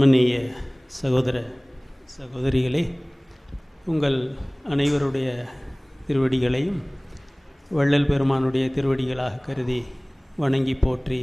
மன்னிய சகோதர சகோதரிகளே உங்கள் அனைவருடைய திருவடிகளையும் வள்ளல் பெருமானுடைய திருவடிகளாக கருதி வணங்கி போற்றி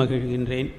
மகிழ்கின்றேன்.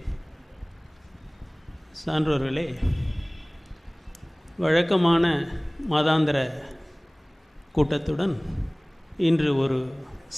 சான்றோர்களே வழக்கமான மாதாந்திர கூட்டத்துடன் இன்று ஒரு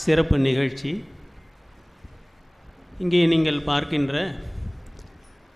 சிறப்பு நிகழ்ச்சி. இங்கே நீங்கள் பார்க்கின்ற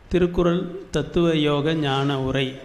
திருக்குறள் தத்துவ யோக ஞான உரை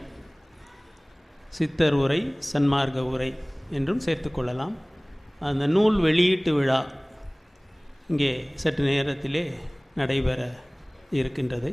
சித்தர் உரை சன்மார்க்க உரை என்றும் சேர்த்துக்கொள்ளலாம் அந்த நூல் வெளியீட்டு விழா இங்கே சற்று நேரத்திலே நடைபெற இருக்கின்றது.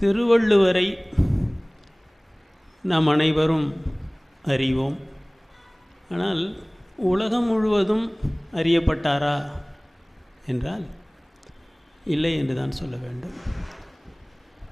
திருவள்ளுவரை நாம் அனைவரும் அறிவோம். ஆனால் உலகம் முழுவதும் அறியப்பட்டாரா? என்றால் இல்லை என்று தான் சொல்ல வேண்டும்.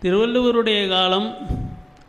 திருவள்ளுவருடைய காலம்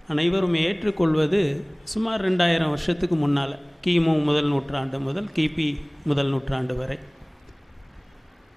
அனைவரும் ஏற்றுக்கொள்வது சுமார் ரெண்டாயிரம் வருஷத்துக்கு முன்னால் கிமு முதல் நூற்றாண்டு முதல் கிபி முதல் நூற்றாண்டு வரை.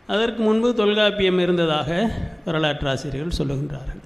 அதற்கு முன்பு தொல்காப்பியம் இருந்ததாக வரலாற்றாசிரியர்கள் சொல்லுகின்றார்கள்.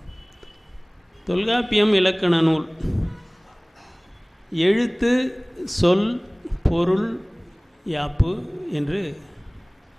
தொல்காப்பியம் இலக்கண நூல். எழுத்து சொல் பொருள் யாப்பு என்று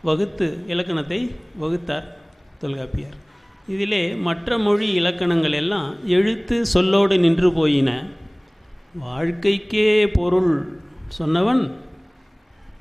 வகுத்து இலக்கணத்தை வகுத்தார். தொல்காப்பியர். இதிலே மற்ற மொழி இலக்கணங்கள் எல்லாம் எழுத்து சொல்லோடு நின்று போயின. வாழ்க்கைக்கே பொருள் சொன்னவன்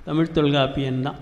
தமிழ் தொல்காப்பியன்தான்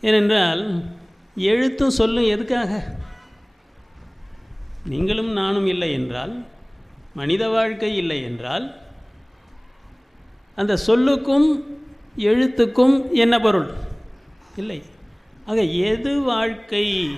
ஏனென்றால் எழுத்தும் சொல்லும் எதுக்காக? நீங்களும் நானும் இல்லை என்றால் மனித வாழ்க்கை இல்லை என்றால் அந்த சொல்லுக்கும் எழுத்துக்கும் என்ன பொருள்? இல்லை. ஆக எது வாழ்க்கை?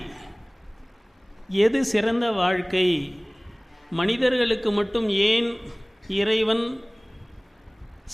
எது சிறந்த வாழ்க்கை? மனிதர்களுக்கு மட்டும் ஏன் இறைவன்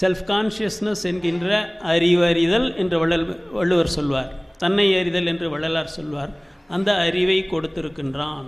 செல்ஃப் கான்ஷியஸ்னஸ் என்கின்ற அறிவறிதல் என்று வள்ளல் வள்ளுவர் சொல்வார். தன்னை அறிதல் என்று வள்ளலார் சொல்வார். அந்த அறிவை கொடுத்திருக்கின்றான்.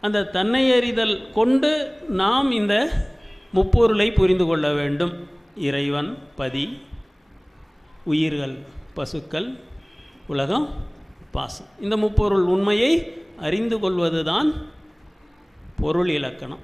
அந்த தன்னை அறிதல் கொண்டு நாம் இந்த முப்பொருளை புரிந்து கொள்ள வேண்டும். இறைவன் பதி உயிர்கள் பசுக்கள் உலகம் பாசம் இந்த முப்பொருள் உண்மையை அறிந்து கொள்வதுதான் பொருள் இலக்கணம்.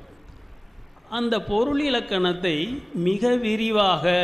அந்த பொருள் இலக்கணத்தை மிக விரிவாக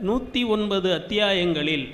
நூற்றி ஒன்பது அத்தியாயங்களில்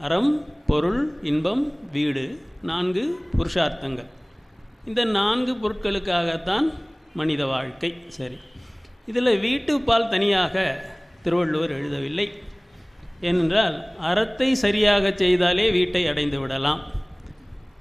அறம் பொருள் இன்பம் வீடு நான்கு புருஷார்த்தங்கள். இந்த நான்கு பொருட்களுக்காகத்தான் மனித வாழ்க்கை. சரி. இதில் வீட்டுப்பால் தனியாக திருவள்ளுவர் எழுதவில்லை. ஏனென்றால் அறத்தை சரியாக செய்தாலே வீட்டை அடைந்து விடலாம்.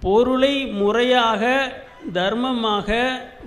பொருளை முறையாக தர்மமாக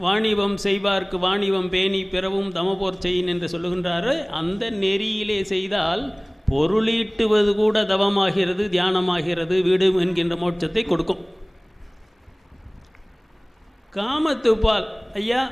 வாணிபம் செய்வார்க்கு வாணிபம் பேணி பிறவும் தமபோர் செய்யின் என்று சொல்லுகின்றாரு. அந்த நெறியிலே செய்தால் பொருளீட்டுவது கூட தவமாகிறது தியானமாகிறது வீடு என்கின்ற மோட்சத்தை கொடுக்கும். காமத்துப்பால் ஐயா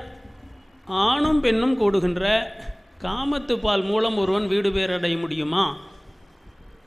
ஆணும் பெண்ணும் கூடுகின்ற காமத்துப்பால் மூலம் ஒருவன் வீடு பேரடைய முடியுமா?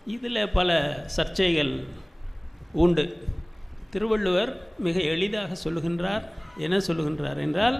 இதில் பல சர்ச்சைகள் உண்டு. திருவள்ளுவர் மிக எளிதாக சொல்லுகின்றார். என்ன சொல்லுகின்றார் என்றால்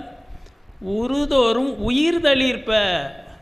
உருதோறும் உயிர் தளிர்ப்ப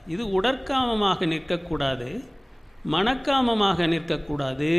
இது உடற்காமமாக நிற்கக்கூடாது மனக்காமமாக நிற்கக்கூடாது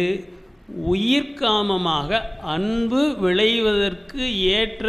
உயிர்காமமாக அன்பு விளைவதற்கு ஏற்ற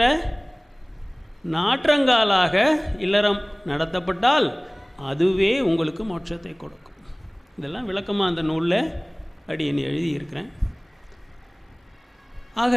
நாற்றங்காலாக இல்லறம் நடத்தப்பட்டால் அதுவே உங்களுக்கு மோட்சத்தை கொடுக்கும். இதெல்லாம் விளக்கமாக அந்த நூலில் அடியன் எழுதியிருக்கிறேன். ஆக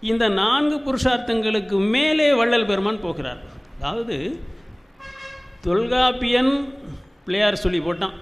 இந்த நான்கு புருஷார்த்தங்களுக்கு மேலே வள்ளல் பெருமான் போகிறார். அதாவது தொல்காப்பியன் பிள்ளையார் சொல்லி போட்டான்.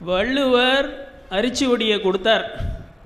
வள்ளுவர் அரிச்சுவடியை கொடுத்தார்.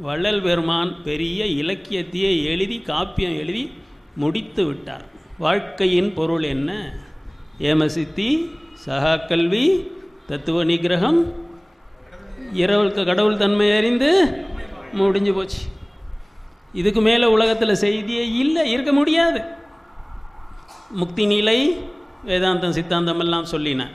வள்ளல் பெருமான் பெரிய இலக்கியத்தையே எழுதி காப்பியம் எழுதி முடித்து விட்டார். வாழ்க்கையின் பொருள் என்ன? ஏமசித்தி சகா கல்வி தத்துவ நிகிரகம் இரவுக்கு கடவுள் தன்மை அறிந்து முடிஞ்சு போச்சு. இதுக்கு மேலே உலகத்தில் செய்தியே இல்லை இருக்க முடியாது. முக்தி நிலை வேதாந்தம் சித்தாந்தம் எல்லாம் சொல்லினேன்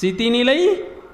சித்தி நிலை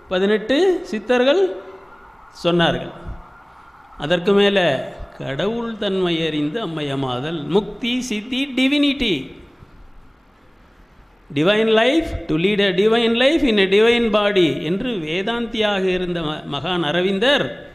பதினெட்டு சித்தர்கள் சொன்னார்கள். அதற்கு மேலே கடவுள் தன்மை அறிந்து அம்மையமாதல் முக்தி சித்தி divinity divine life to lead a divine life in a divine body என்று வேதாந்தியாக இருந்த மகான் அரவிந்தர்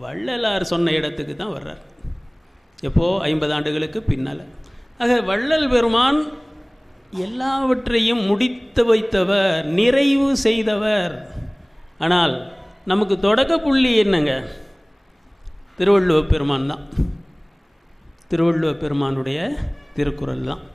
வள்ளலார் சொன்ன இடத்துக்கு தான் வர்றார். எப்போ? ஐம்பது ஆண்டுகளுக்கு பின்னால். ஆக வள்ளல் பெருமான் எல்லாவற்றையும் முடித்து வைத்தவர் நிறைவு செய்தவர். ஆனால் நமக்கு தொடக்க புள்ளி என்னங்க? திருவள்ளுவர் பெருமான் தான். திருவள்ளுவர் பெருமானுடைய திருக்குறள் தான்.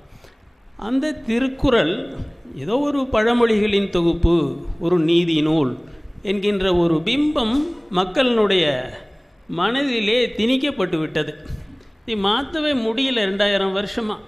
அந்த திருக்குறள் ஏதோ ஒரு பழமொழிகளின் தொகுப்பு ஒரு நீதி நூல் என்கின்ற ஒரு பிம்பம் மக்களினுடைய மனதிலே திணிக்கப்பட்டு விட்டது. இது மாற்றவே முடியல ரெண்டாயிரம் வருஷமாக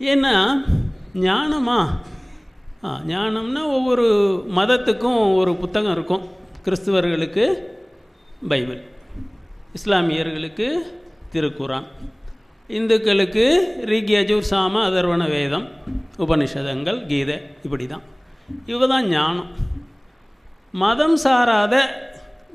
ஏன்னா ஞானமா? ஆ ஞானம்னா ஒவ்வொரு மதத்துக்கும் ஒரு புத்தகம் இருக்கும். கிறிஸ்துவர்களுக்கு பைபிள் இஸ்லாமியர்களுக்கு திருக்குறான். இந்துக்களுக்கு ரிக்யஜூர் சாம அதர்வண வேதம் உபனிஷதங்கள் கீதை இப்படி தான் இவ தான் ஞானம். மதம் சாராத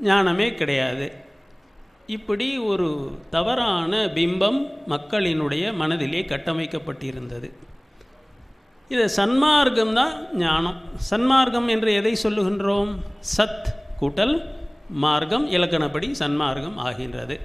ஞானமே கிடையாது. இப்படி ஒரு தவறான பிம்பம் மக்களினுடைய மனதிலே கட்டமைக்கப்பட்டிருந்தது. இது சன்மார்க்கம் தான் ஞானம். சன்மார்க்கம் என்று எதை சொல்லுகின்றோம்? சத் கூட்டல் மார்க்கம் இலக்கணப்படி சன்மார்க்கம் ஆகின்றது.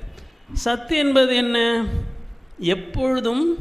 சத் என்பது என்ன? எப்பொழுதும்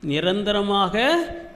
நிரந்தரமாக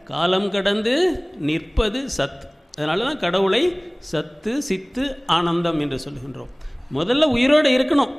காலம் கடந்து நிற்பது சத் அதனால தான் கடவுளை சத்து சித்து ஆனந்தம் என்று சொல்லுகின்றோம் முதல்ல உயிரோடு இருக்கணும்.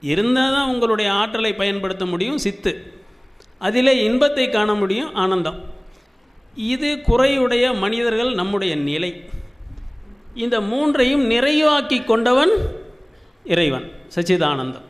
இருந்தால் தான் உங்களுடைய ஆற்றலை பயன்படுத்த முடியும் சித்து. அதிலே இன்பத்தை காண முடியும் ஆனந்தம். இது குறையுடைய மனிதர்கள் நம்முடைய நிலை. இந்த மூன்றையும் நிறைவாக்கி கொண்டவன் இறைவன் சச்சிதானந்தம்.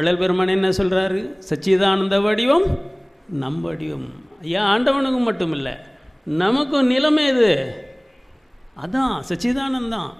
வள்ளல் பெருமான் என்ன சொல்கிறாரு சச்சிதானந்த வடிவம் நம் வடிவம். ஐயா ஆண்டவனுக்கும் மட்டும் இல்லை நமக்கும் நிலைமை இது அதான் சச்சிதானந்தான்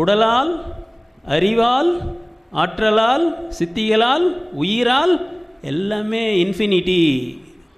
உடலால் அறிவால் ஆற்றலால் சித்திகளால் உயிரால் எல்லாமே இன்ஃபினிட்டி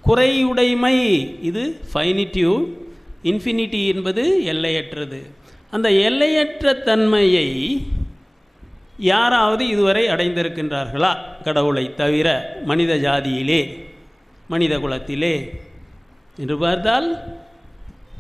குறையுடைமை இது ஃபைனிட்யூட் இன்ஃபினிட்டி என்பது எல்லையற்றது. அந்த எல்லையற்ற தன்மையை யாராவது இதுவரை அடைந்திருக்கின்றார்களா? கடவுளை தவிர மனித ஜாதியிலே மனித குலத்திலே. என்று பார்த்தால்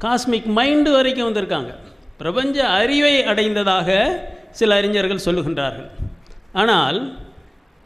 காஸ்மிக் மைண்டு வரைக்கும் வந்திருக்காங்க. பிரபஞ்ச அறிவை அடைந்ததாக சில அறிஞர்கள் சொல்லுகின்றார்கள். ஆனால்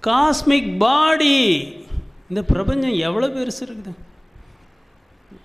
காஸ்மிக் பாடி இந்த பிரபஞ்சம் எவ்வளோ பெருசு இருக்குது?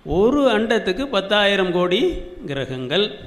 ஒரு அண்டத்துக்கு பத்தாயிரம் கோடி கிரகங்கள்.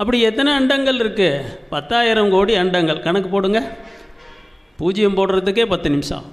அப்படி எத்தனை அண்டங்கள் இருக்குது பத்தாயிரம் கோடி அண்டங்கள். கணக்கு போடுங்க. பூஜ்ஜியம் போடுறதுக்கே பத்து நிமிஷம்.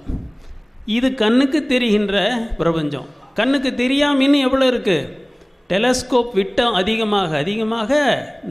இது கண்ணுக்கு தெரிகின்ற பிரபஞ்சம். கண்ணுக்கு தெரியாமல் இன்னும் எவ்வளோ இருக்குது டெலஸ்கோப் விட்டம் அதிகமாக அதிகமாக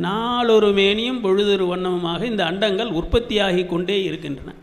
நாளொரு மேனியும் பொழுதொரு வண்ணமுமாக இந்த அண்டங்கள் உற்பத்தியாகி கொண்டே இருக்கின்றன.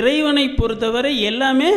இறைவனை பொறுத்தவரை எல்லாமே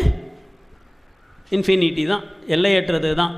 இன்ஃபினிட்டி தான். எல்லையற்றது தான்.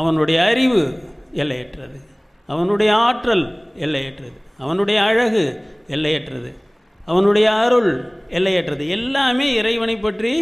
அவனுடைய அறிவு எல்லையற்றது. அவனுடைய ஆற்றல் எல்லையற்றது. அவனுடைய அழகு எல்லையற்றது. அவனுடைய அருள் எல்லையற்றது. எல்லாமே இறைவனை பற்றி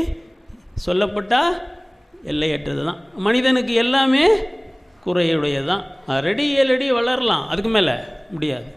சொல்லப்பட்டால் எல்லையற்றது தான் மனிதனுக்கு எல்லாமே குறையுடையது தான் ரெடி ஏழடி வளரலாம். அதுக்கு மேலே முடியாது.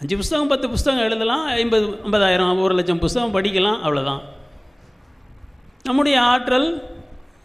அஞ்சு புஸ்தகம் பத்து புஸ்தகம் எழுதலாம். ஐம்பது ஐம்பதாயிரம் ஒரு லட்சம் புஸ்தகம் படிக்கலாம். அவ்வளோதான் நம்முடைய ஆற்றல்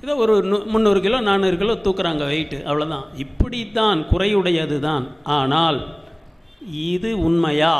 இதை ஒரு முந்நூறு கிலோ நானூறு கிலோ தூக்குறாங்க வெயிட்டு அவ்வளோதான் இப்படித்தான் குறையுடையது தான் ஆனால் இது உண்மையா?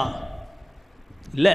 இல்லை.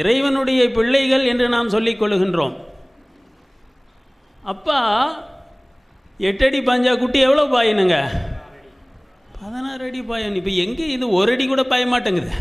இறைவனுடைய பிள்ளைகள் என்று நாம் சொல்லிக் கொள்ளுகின்றோம் அப்பா எட்டடி பாஞ்சா குட்டி எவ்வளோ பாயினுங்க பதினாறு அடி பாயணும். இப்போ எங்கே இது ஒரு அடி கூட பாய மாட்டேங்குது?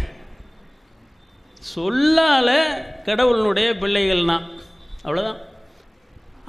சொல்லால் கடவுளினுடைய பிள்ளைகள்னா. அவ்வளோதான்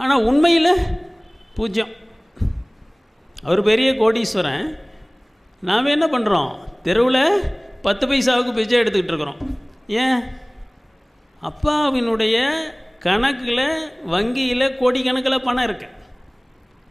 ஆனால் உண்மையில் பூஜ்யம். அவர் பெரிய கோடீஸ்வரன். நாம் என்ன பண்ணுறோம் தெருவில் பத்து பைசாவுக்கு பிச்சை எடுத்துக்கிட்டு இருக்கிறோம். ஏன்? அப்பாவினுடைய கணக்கில் வங்கியில் கோடிக்கணக்கில் பணம் இருக்கு.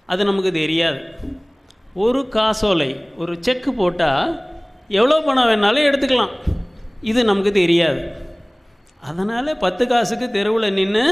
அது நமக்கு தெரியாது. ஒரு காசோலை ஒரு செக்கு போட்டால் எவ்வளோ பணம் வேணாலும் எடுத்துக்கலாம். இது நமக்கு தெரியாது. அதனால் பத்து காசுக்கு தெருவில் நின்று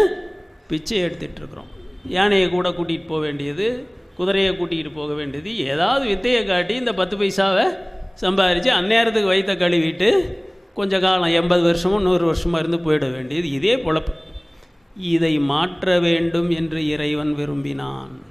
பிச்சை எடுத்துகிட்ருக்குறோம் யானையை கூட கூட்டிகிட்டு போக வேண்டியது குதிரையை கூட்டிகிட்டு போக வேண்டியது. ஏதாவது வித்தையை காட்டி இந்த பத்து பைசாவை சம்பாரித்து அந்நேரத்துக்கு வயிற்ற கழுவிட்டு கொஞ்ச காலம் எண்பது வருஷமோ நூறு வருஷமோ இருந்து போயிட வேண்டியது. இதே பொழப்பு. இதை மாற்ற வேண்டும் என்று இறைவன் விரும்பினான்.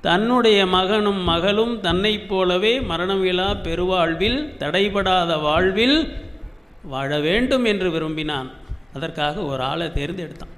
தன்னுடைய மகனும் மகளும் தன்னைப் போலவே மரணமிலா பெருவாழ்வில் தடைபடாத வாழ்வில் வாழ வேண்டும் என்று விரும்பினான். அதற்காக ஒரு ஆளை தேர்ந்தெடுத்தான்.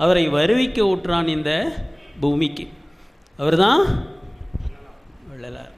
அவரை வருவிக்க ஊற்றான் இந்த பூமிக்கு. அவர்தான் வள்ளலார்.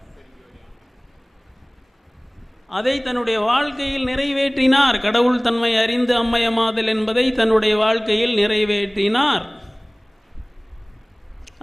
அதை தன்னுடைய வாழ்க்கையில் நிறைவேற்றினார். கடவுள் தன்மை அறிந்து அம்மயமாதல் என்பதை தன்னுடைய வாழ்க்கையில் நிறைவேற்றினார்.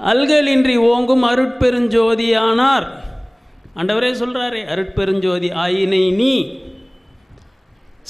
அல்கலின்றி ஓங்கும் அருட்பெருஞ்சோதியானார் ஆண்டவரே சொல்கிறாரே அருட்பெருஞ்சோதி ஆயினை நீ.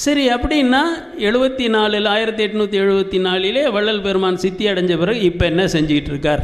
சரி அப்படின்னா எழுபத்தி நாலில் ஆயிரத்தி எட்நூற்றி எழுபத்தி நாலிலே வள்ளல் பெருமான் சித்தி அடைஞ்ச பிறகு இப்போ என்ன செஞ்சிகிட்டு இருக்கார்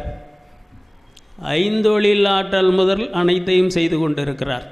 ஐந்தொழில் ஆற்றல் முதல் அனைத்தையும் செய்து கொண்டிருக்கிறார்.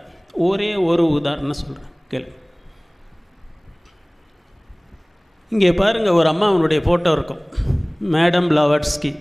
ஒரே ஒரு உதாரணம் சொல்கிறேன் கேளு. இங்கே பாருங்கள் ஒரு அம்மா அவனுடைய ஃபோட்டோ இருக்கும். மேடம் லவட்ஸ்கி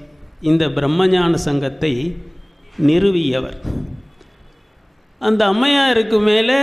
இந்த பிரம்மஞான சங்கத்தை நிறுவியவர். அந்த அம்மையாருக்கு மேலே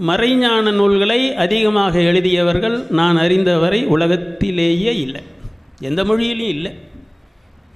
மறைஞான நூல்களை அதிகமாக எழுதியவர்கள் நான் அறிந்தவரை உலகத்திலேயே இல்லை. எந்த மொழியிலையும் இல்லை.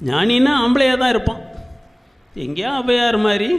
ஞானின்னா ஆம்பளையாக தான் இருப்பான். எங்கேயா ஔவையார் மாதிரி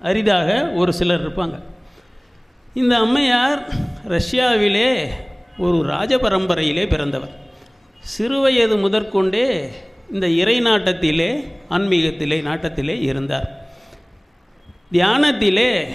அரிதாக ஒரு சிலர் இருப்பாங்க. இந்த அம்மையார் ரஷ்யாவிலே ஒரு ராஜ பரம்பரையிலே பிறந்தவர் சிறுவயது முதற்கொண்டே இந்த இறை நாட்டத்திலே ஆன்மீகத்திலே நாட்டத்திலே இருந்தார். தியானத்திலே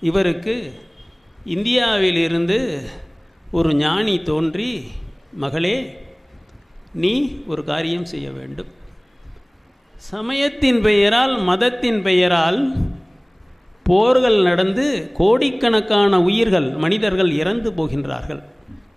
இவருக்கு இந்தியாவிலிருந்து ஒரு ஞானி தோன்றி மகளே நீ ஒரு காரியம் செய்ய வேண்டும். சமயத்தின் பெயரால் மதத்தின் பெயரால் போர்கள் நடந்து கோடிக்கணக்கான உயிர்கள் மனிதர்கள் இறந்து போகின்றார்கள்.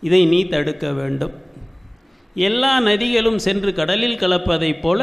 இதை நீ தடுக்க வேண்டும். எல்லா நதிகளும் சென்று கடலில் கலப்பதைப் போல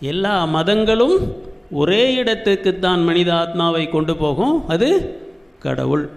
எல்லா மதங்களும் ஒரே இடத்துக்குத்தான் மனித ஆத்மாவை கொண்டு போகும். அது கடவுள்.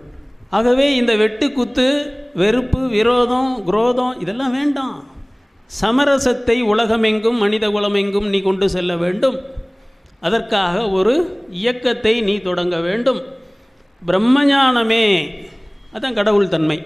ஆகவே இந்த வெட்டுக்குத்து வெறுப்பு விரோதம் குரோதம் இதெல்லாம் வேண்டாம். சமரசத்தை உலகமெங்கும் மனித குலமெங்கும் நீ கொண்டு செல்ல வேண்டும். அதற்காக ஒரு இயக்கத்தை நீ தொடங்க வேண்டும். பிரம்மஞானமே அதான் கடவுள் தன்மை.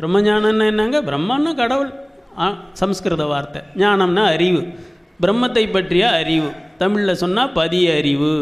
பிரம்மஞானம்னா என்னங்க? பிரம்மன்னா கடவுள். சம்ஸ்கிருத வார்த்தை. ஞானம்னா அறிவு. பிரம்மத்தை பற்றிய அறிவு. தமிழில் சொன்னால் பதிய அறிவு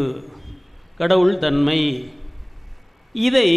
கடவுள் தன்மை. இதை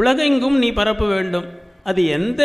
உலகெங்கும் நீ பரப்ப வேண்டும். அது எந்த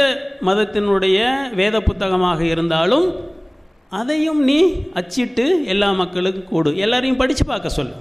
மதத்தினுடைய வேத புத்தகமாக இருந்தாலும் அதையும் நீ அச்சிட்டு எல்லா மக்களுக்கும் கூடு. எல்லாரையும் படித்து பார்க்க சொல்லு.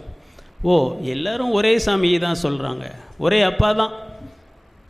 ஓ எல்லாரும் ஒரே சாமியை தான் சொல்கிறாங்க ஒரே அப்பா தான்.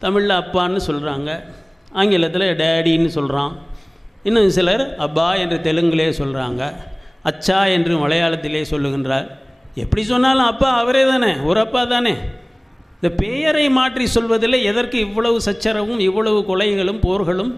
தமிழில் அப்பான்னு சொல்கிறாங்க ஆங்கிலத்தில் டேடின்னு சொல்கிறான் இன்னும் சிலர் அப்பா என்று தெலுங்கிலே சொல்கிறாங்க அச்சா என்று மலையாளத்திலே சொல்லுகின்றார். எப்படி சொன்னாலும் அப்பா அவரே தானே? ஒரு அப்பா தானே? இந்த பெயரை மாற்றி சொல்வதில் எதற்கு இவ்வளவு சச்சரவும் இவ்வளவு கொலைகளும் போர்களும்?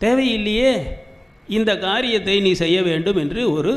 தேவையில்லையே. இந்த காரியத்தை நீ செய்ய வேண்டும் என்று ஒரு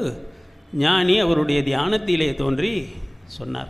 ஞானி அவருடைய தியானத்திலே தோன்றி சொன்னார்.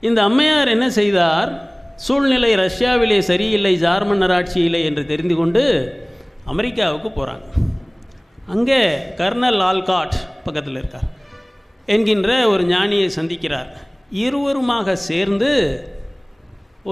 இந்த அம்மையார் என்ன செய்தார்? சூழ்நிலை ரஷ்யாவிலே சரியில்லை ஜார் மன்னர் இல்லை என்று தெரிந்து கொண்டு அமெரிக்காவுக்கு போகிறாங்க அங்கே கர்னல் ஆல்காட் பக்கத்தில் இருக்கார். என்கின்ற ஒரு ஞானியை சந்திக்கிறார். இருவருமாக சேர்ந்து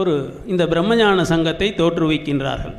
ஒரு இந்த பிரம்மஞான சங்கத்தை தோற்றுவிக்கின்றார்கள்.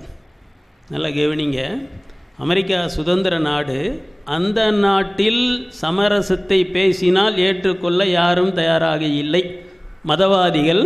நல்லா கவனிங்க. அமெரிக்கா சுதந்திர நாடு அந்த நாட்டில் சமரசத்தை பேசினால் ஏற்றுக்கொள்ள யாரும் தயாராக இல்லை. மதவாதிகள்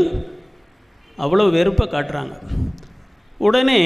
அவ்வளோ வெறுப்பை காட்டுறாங்க. உடனே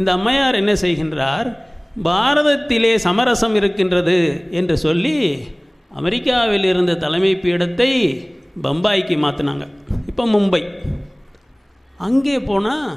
இந்த அம்மையார் என்ன செய்கின்றார்? பாரதத்திலே சமரசம் இருக்கின்றது என்று சொல்லி அமெரிக்காவில் இருந்த தலைமை பீடத்தை பம்பாய்க்கு மாற்றினாங்க இப்போ மும்பை. அங்கே போனால்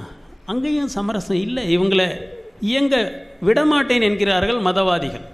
அங்கேயும் சமரசம் இல்லை. இவங்களை இயங்க விடமாட்டேன் என்கிறார்கள் மதவாதிகள்.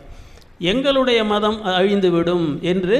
எங்களுடைய மதம் அழிந்து விடும் என்று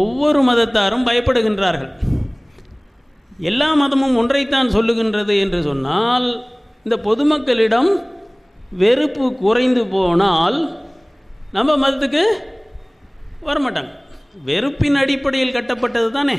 ஒவ்வொரு மதத்தாரும் பயப்படுகின்றார்கள். எல்லா மதமும் ஒன்றைத்தான் சொல்லுகின்றது என்று சொன்னால் இந்த பொதுமக்களிடம் வெறுப்பு குறைந்து போனால் நம்ம மதத்துக்கு வரமாட்டாங்க. வெறுப்பின் அடிப்படையில் கட்டப்பட்டது தானே.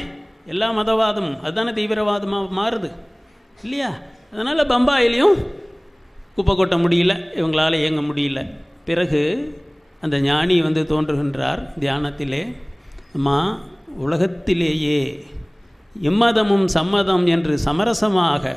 எல்லா மதவாதமும் அதுதானே தீவிரவாதமாக மாறுது. இல்லையா? அதனால் பம்பாயிலையும் குப்பை கொட்ட முடியல இவங்களால் இயங்க முடியல. பிறகு அந்த ஞானி வந்து தோன்றுகின்றார் தியானத்திலே அம்மா உலகத்திலேயே எம்மதமும் சம்மதம் என்று சமரசமாக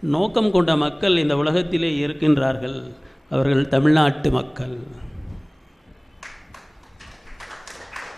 நோக்கம் கொண்ட மக்கள் இந்த உலகத்திலே இருக்கின்றார்கள். அவர்கள் தமிழ்நாட்டு மக்கள்.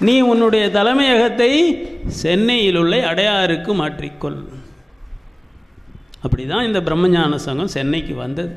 நீ உன்னுடைய தலைமையகத்தை சென்னையில் உள்ள அடையாருக்கு மாற்றிக்கொள். அப்படி தான் இந்த பிரம்மஞான சங்கம் சென்னைக்கு வந்தது.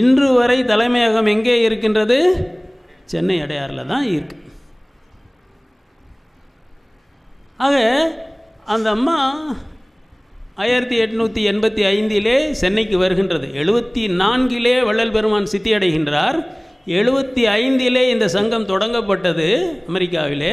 இன்று வரை தலைமையகம் எங்கே இருக்கின்றது? சென்னை அடையாறில் தான் இருக்கு. ஆக அந்த அம்மா ஆயிரத்தி எட்நூற்றி எண்பத்தி ஐந்திலே சென்னைக்கு வருகின்றது. எழுபத்தி நான்கிலே வள்ளல் பெருமான் சித்தி அடைகின்றார். எழுபத்தி ஐந்திலே இந்த சங்கம் தொடங்கப்பட்டது அமெரிக்காவிலே.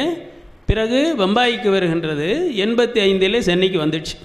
பிறகு பம்பாய்க்கு வருகின்றது. எண்பத்தி ஐந்திலே சென்னைக்கு வந்துடுச்சு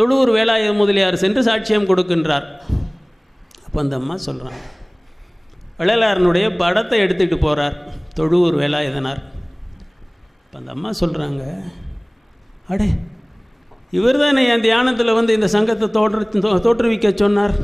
தொழுவூர் வேலாயுத முதலியார் சென்று சாட்சியம் கொடுக்கின்றார். அப்போ அந்த அம்மா சொல்கிறாங்க வள்ளலாரனுடைய படத்தை எடுத்துக்கிட்டு போகிறார் தொழுவூர் வேலாயுதனார். இப்போ அந்த அம்மா சொல்கிறாங்க அடே இவர் தானே என் தியானத்தில் வந்து இந்த சங்கத்தை தோற்று தோ- தோற்றுவிக்க சொன்னார்.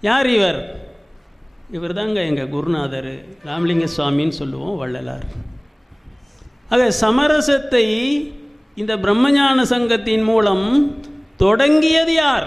யார் இவர்? இவர் தாங்க எங்கள் குருநாதர் ராமலிங்க சுவாமின்னு சொல்லுவோம் வள்ளலார். ஆக சமரசத்தை இந்த பிரம்மஞான சங்கத்தின் மூலம் தொடங்கியது யார்?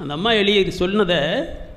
அந்த அம்மா எளிய சொன்னதை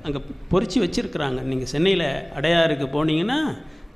அங்கே பொறிச்சு வச்சிருக்கிறாங்க. நீங்கள் சென்னையில் அடையாருக்கு போனீங்கன்னா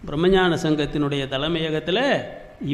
பிரம்மஞான சங்கத்தினுடைய தலைமையகத்தில்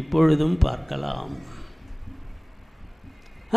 இப்பொழுதும் பார்க்கலாம்.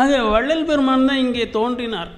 ஆக வள்ளல் பெருமான் தான் இங்கே தோன்றினார்.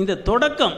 இந்த தொடக்கம்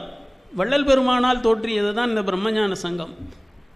வள்ளல் பெருமானால் தோன்றியது தான் இந்த பிரம்மஞான சங்கம்.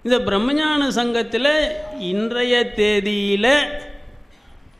இந்த பிரம்மஞான சங்கத்தில் இன்றைய தேதியில்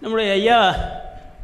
நம்முடைய ஐயா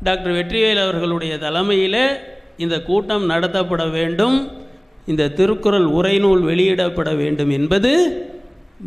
டாக்டர் வெற்றிவேல் அவர்களுடைய தலைமையில் இந்த கூட்டம் நடத்தப்பட வேண்டும். இந்த திருக்குறள் உரைநூல் வெளியிடப்பட வேண்டும் என்பது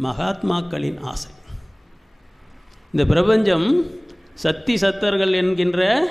மகாத்மாக்களின் ஆசை. இந்த பிரபஞ்சம் சக்தி சத்தர்கள் என்கின்ற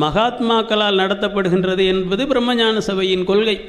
மகாத்மாக்களால் நடத்தப்படுகின்றது என்பது பிரம்மஞான சபையின் கொள்கை.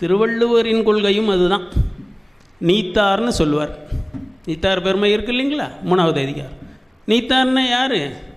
திருவள்ளுவரின் கொள்கையும் அதுதான். நீத்தார்னு சொல்லுவார் நீத்தார் பெருமை இருக்கு இல்லைங்களா? மூணாவது அதிகாரம். நீத்தார்னா யார்?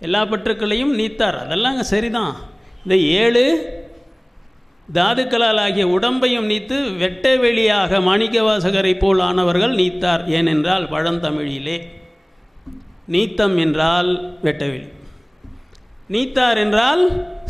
எல்லா பற்றுக்களையும் நீத்தார். அதெல்லாம் சரிதான். இந்த ஏழு தாதுக்களால் ஆகிய உடம்பையும் நீத்து வெட்ட வெளியாக மாணிக்கவாசகரை போல் ஆனவர்கள் நீத்தார். ஏனென்றால் பழந்தமிழிலே நீத்தம் என்றால் வெட்டவெளி. நீத்தார் என்றால்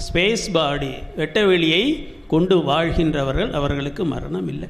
ஸ்பேஸ் பாடி வெட்டவெளியை கொண்டு வாழ்கின்றவர்கள் அவர்களுக்கு மரணம் இல்லை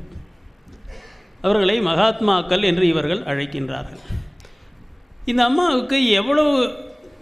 அவர்களை மகாத்மாக்கள் என்று இவர்கள் அழைக்கின்றார்கள். இந்த அம்மாவுக்கு எவ்வளவு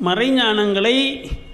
மறைஞானங்களை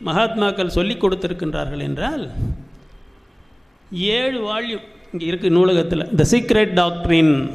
மகாத்மாக்கள் சொல்லிக் கொடுத்திருக்கின்றார்கள் என்றால் ஏழு வால்யூம் இங்கே இருக்குது நூலகத்தில். த சீக்ரெட் டாக்டரின்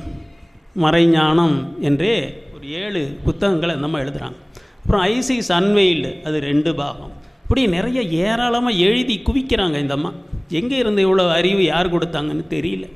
மறைஞானம் என்றே ஒரு ஏழு புத்தகங்களை நம்ம எழுதுகிறாங்க அப்புறம் ஐசி சன்வெயில்டு அது ரெண்டு பாகம். இப்படி நிறைய ஏராளமாக எழுதி குவிக்கிறாங்க இந்த அம்மா. எங்கே இருந்து இவ்வளோ அறிவு யார் கொடுத்தாங்கன்னு தெரியல.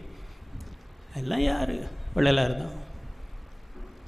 எல்லாம் யார்? வள்ளலார் தான்.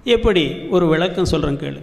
எப்படி? ஒரு விளக்கம் சொல்கிறேன் கேளு.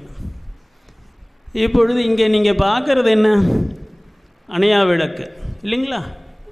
இப்பொழுது இங்கே நீங்கள் பார்க்குறது என்ன? அணையா விளக்கு. இல்லைங்களா?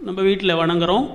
நம்ம வீட்டில் வணங்குறோம்.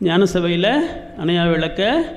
ஞான சபையில் அணையா விளக்க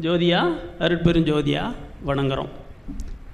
ஜோதியா அருட்பெருஞ்சோதியா வணங்குறோம்.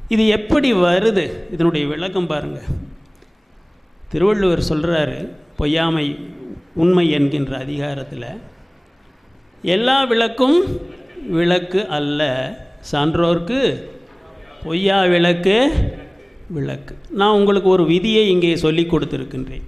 இது எப்படி வருது? இதனுடைய விளக்கம் பாருங்கள் திருவள்ளுவர் சொல்கிறாரு பொய்யாமை உண்மை என்கின்ற அதிகாரத்தில் எல்லா விளக்கும் விளக்கு அல்ல. சான்றோர்க்கு பொய்யா விளக்கு விளக்கு. நான் உங்களுக்கு ஒரு விதியை இங்கே சொல்லி கொடுத்துருக்கின்றேன்.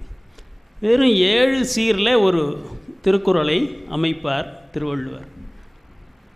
வெறும் ஏழு சீரில் ஒரு திருக்குறளை அமைப்பார் திருவள்ளுவர்.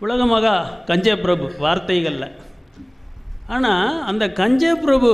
உலகமகா கஞ்சப்பிரபு வார்த்தைகளில். ஆனால் அந்த கஞ்ச பிரபு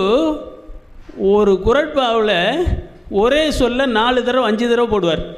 ஒரு குரட்பாவில் ஒரே சொல்ல நாலு தடவை அஞ்சு தடவை போடுவார்.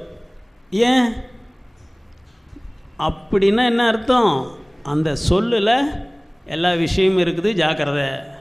ஏன்? அப்படின்னா என்ன அர்த்தம்? அந்த சொல்லில் எல்லா விஷயமும் இருக்குது ஜாக்கிரதை.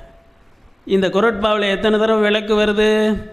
இந்த குரட்பாவில் எத்தனை தடவை விளக்கு வருது?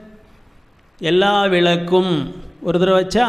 எல்லா விளக்கும். ஒரு தடவை வச்சா?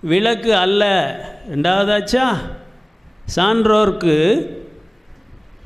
விளக்கு அல்ல. ரெண்டாவதாச்சா சான்றோர்க்கு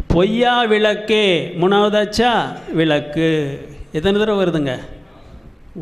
பொய்யா விளக்கே. மூணாவதாச்சா விளக்கு. எத்தனை தடவை வருதுங்க?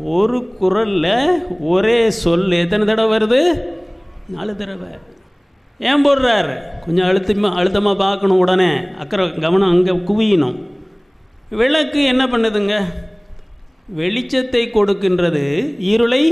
ஒரு குரலில் ஒரே சொல் எத்தனை தடவை வருது? நாலு தடவை. ஏன் போடுறாரு? கொஞ்சம் அழுத்தமாக அழுத்தமாக பார்க்கணும் உடனே. அக்கறை கவனம் அங்கே குவியணும். விளக்கு என்ன பண்ணுதுங்க? வெளிச்சத்தை கொடுக்கின்றது இருளை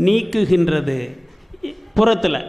நீக்குகின்றது. புறத்தில்.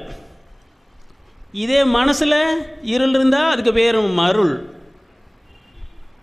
இதே மனசில் இருள் இருந்தால் அதுக்கு பேர் மருள்.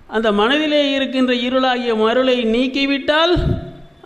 அந்த மனதிலே இருக்கின்ற இருளாகிய மருளை நீக்கிவிட்டால்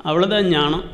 அவ்வளோதான் ஞானம்.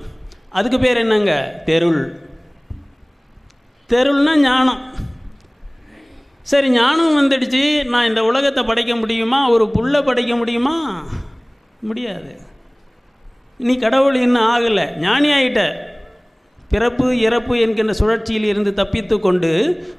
அதுக்கு பேர் என்னங்க? தெருள். தெருள்னா ஞானம். சரி ஞானம் வந்துடுச்சு. நான் இந்த உலகத்தை படைக்க முடியுமா? ஒரு புல்லை படைக்க முடியுமா? முடியாது. நீ கடவுள் இன்னும் ஆகலை. ஞானி ஆகிட்ட பிறப்பு இறப்பு என்கின்ற சுழற்சியில் இருந்து தப்பித்து கொண்டு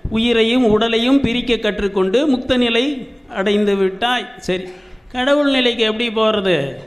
உயிரையும் உடலையும் பிரிக்க கற்றுக்கொண்டு முக்த நிலை அடைந்து விட்டாய். சரி கடவுள் நிலைக்கு எப்படி போகிறது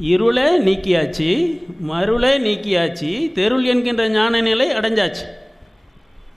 இருளை நீக்கியாச்சு மருளை நீக்கியாச்சு தெருள் என்கின்ற ஞான நிலை அடைஞ்சாச்சு.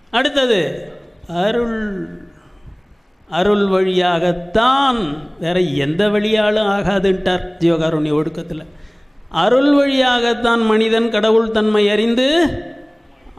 அடுத்தது அருள் அருள் வழியாகத்தான் வேற எந்த வழியாலும் ஆகாதுன்ட்டார் ஜீவகாருண்ய ஒடுக்கத்தில். அருள் வழியாகத்தான் மனிதன் கடவுள் தன்மை அறிந்து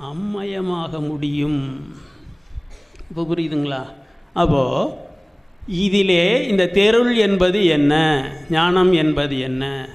அம்மயமாக முடியும். இப்போ புரியுதுங்களா? அப்போது இதிலே இந்த தெருள் என்பது என்ன? ஞானம் என்பது என்ன?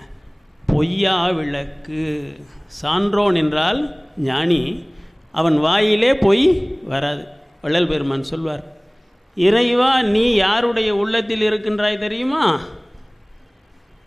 பொய்யா விளக்கு. சான்றோன் என்றால் ஞானி. அவன் வாயிலே பொய் வராது. வள்ளல் பெருமான் சொல்வார் இறைவா நீ யாருடைய உள்ளத்தில் இருக்கின்றாய் தெரியுமா?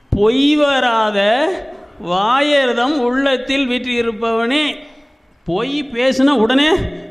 பொய் வராத வாயர்தம் உள்ளத்தில் விற்றிருப்பவனே. பொய் பேசுனா உடனே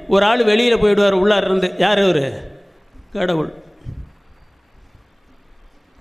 ஒரு ஆள் வெளியில் போயிடுவார் உள்ளார் இருந்து. யார் ஒரு கடவுள்.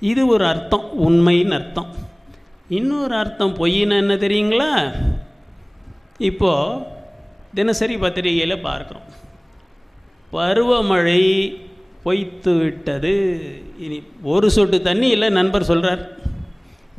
இது ஒரு அர்த்தம் உண்மைன்னு அர்த்தம். இன்னொரு அர்த்தம் பொய்ன்னு என்ன தெரியுங்களா? இப்போது தினசரி பத்திரிகையில் பார்க்குறோம். பருவமழை பொய்த்து விட்டது. இனி ஒரு சொட்டு தண்ணி இல்லை நண்பர் சொல்கிறார்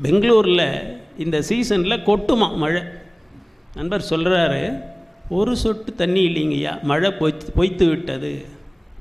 பெங்களூரில் இந்த சீசனில் கொட்டுமா மழை? நண்பர் சொல்கிறாரு ஒரு சொட்டு தண்ணி இல்லைங்கய்யா மழை பொய்த்து பொய்த்து விட்டது.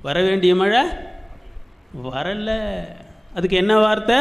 வர வேண்டிய மழை? வரலை. அதுக்கு என்ன வார்த்தை?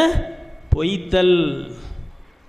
பொய்த்தல்.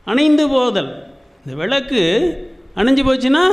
அணைந்து போதல். இந்த விளக்கு அணைஞ்சு போச்சுன்னா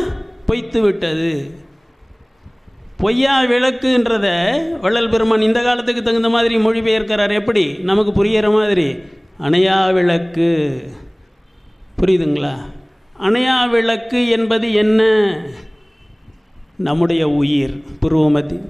பொய்த்து விட்டது. பொய்யா விளக்குன்றத வள்ளல் பெருமான் இந்த காலத்துக்கு தகுந்த மாதிரி மொழிபெயர்க்கிறார். எப்படி? நமக்கு புரிகிற மாதிரி. அணையா விளக்கு. புரியுதுங்களா? அணையா விளக்கு என்பது என்ன? நம்முடைய உயிர் புருவமதி.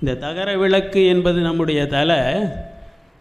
இந்த தகர விளக்கு என்பது நம்முடைய தலை.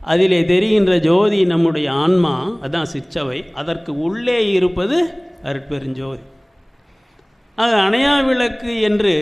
அதிலே தெரிகின்ற ஜோதி நம்முடைய ஆன்மா. அதான் சிச்சவை அதற்கு உள்ளே இருப்பது அருட்பெருஞ்சோதி. ஆக அணையா விளக்கு என்று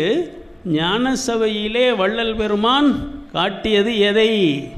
ஞான சபையிலே வள்ளல் பெருமான் காட்டியது எதை?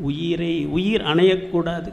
உயிரை உயிர் அணையக்கூடாது.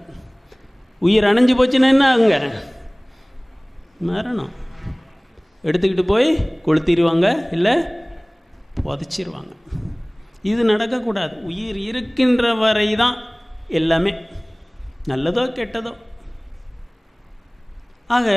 உயிர் அணைஞ்சு போச்சுன்னா என்ன ஆகுங்க மரணம். எடுத்துக்கிட்டு போய் கொளுத்திடுவாங்க இல்லை புதைச்சிருவாங்க. இது நடக்கக்கூடாது. உயிர் இருக்கின்ற வரை தான் எல்லாமே. நல்லதோ கெட்டதோ. ஆக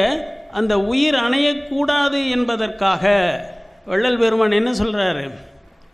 அந்த உயிர் அணையக்கூடாது என்பதற்காக வள்ளல் பெருமான் என்ன சொல்கிறாரு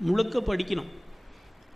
முழுக்க படிக்கணும்.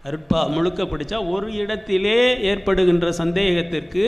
அருட்பா முழுக்க படித்தா ஒரு இடத்திலே ஏற்படுகின்ற சந்தேகத்திற்கு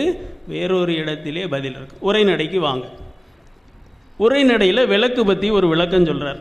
வேறொரு இடத்திலே பதில் இருக்கு. உரைநடைக்கு வாங்க. உரைநடையில் விளக்கு பற்றி ஒரு விளக்கம் சொல்கிறார்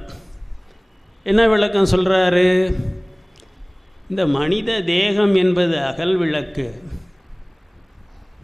என்ன விளக்கம் சொல்கிறாரு இந்த மனித தேகம் என்பது அகல் விளக்கு.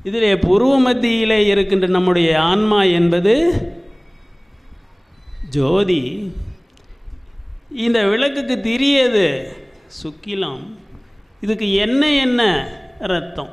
இதிலே புருவ மத்தியிலே இருக்கின்ற நம்முடைய ஆன்மா என்பது ஜோதி. இந்த விளக்குக்கு திரியது. சுக்கிலம். இதுக்கு என்ன என்ன? ரத்தம்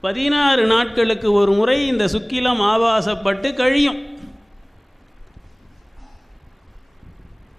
பதினாறு நாட்களுக்கு ஒரு முறை இந்த சுக்கிலம் ஆபாசப்பட்டு கழியும்.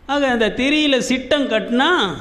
ஆக அந்த திரியில் சிட்டம் கட்டினா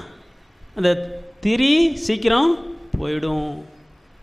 அந்த திரி சீக்கிரம் போயிடும்.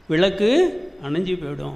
விளக்கு அணைஞ்சு போயிடும்.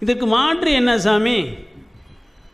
இதுக்கு மாற்று என்ன சாமி?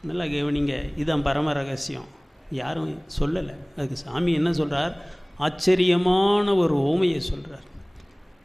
நல்லா கவனிங்க. இதுதான் பரம ரகசியம். யாரும் சொல்லலை. அதுக்கு சாமி என்ன சொல்கிறார் ஆச்சரியமான ஒரு ஓமையை சொல்கிறார்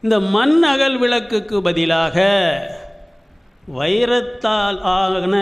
இந்த மண் அகல் விளக்குக்கு பதிலாக வைரத்தால் ஆன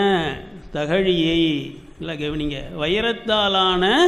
தகழியை இல்லை கவனிங்க. வைரத்தாலான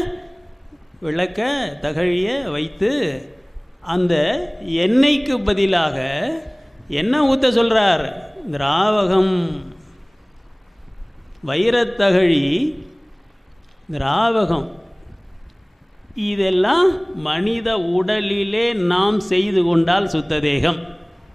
விளக்க தகழிய வைத்து அந்த எண்ணெய்க்கு பதிலாக என்ன ஊற்ற சொல்கிறார் திராவகம். வைரத்தகழி திராவகம். இதெல்லாம் மனித உடலிலே நாம் செய்து கொண்டால் சுத்த தேகம்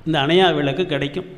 இந்த அணையா விளக்கு கிடைக்கும்.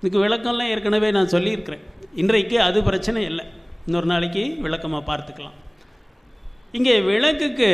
இதுக்கு விளக்கம்லாம் ஏற்கனவே நான் சொல்லியிருக்கிறேன். இன்றைக்கு அது பிரச்சனை இல்லை. இன்னொரு நாளைக்கு விளக்கமாக பார்த்துக்கலாம். இங்கே விளக்குக்கு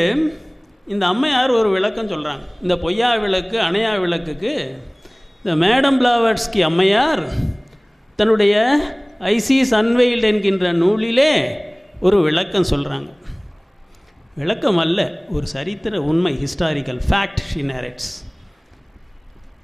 இந்த அம்மையார் ஒரு விளக்கம் சொல்கிறாங்க இந்த பொய்யா விளக்கு அணையா விளக்குக்கு இந்த மேடம் பிளாவர்ஸ்கி அம்மையார் தன்னுடைய ஐசி சன்வெயில்டு என்கின்ற நூலிலே ஒரு விளக்கம் சொல்கிறாங்க விளக்கம் அல்ல ஒரு சரித்திர உண்மை historical fact she narrates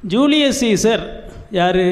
Julius Caesar யார்?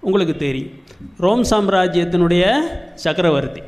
உங்களுக்கு தெரியும். ரோம் சாம்ராஜ்யத்தினுடைய சக்கரவர்த்தி.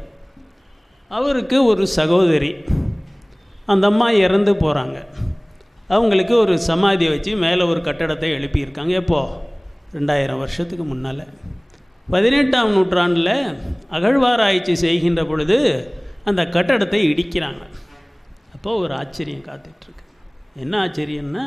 அவருக்கு ஒரு சகோதரி. அந்த அம்மா இறந்து போகிறாங்க அவங்களுக்கு ஒரு சமாதி வச்சு மேலே ஒரு கட்டடத்தை எழுப்பியிருக்காங்க. எப்போது ரெண்டாயிரம் வருஷத்துக்கு முன்னால். பதினெட்டாம் நூற்றாண்டில் அகழ்வாராய்ச்சி செய்கின்ற பொழுது அந்த கட்டடத்தை இடிக்கிறாங்க. அப்போது ஒரு ஆச்சரியம் காத்துட்ருக்கு. என்ன ஆச்சரியம்னா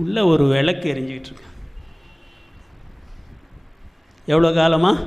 உள்ளே ஒரு விளக்கு எரிஞ்சிக்கிட்டு எவ்வளோ காலமாக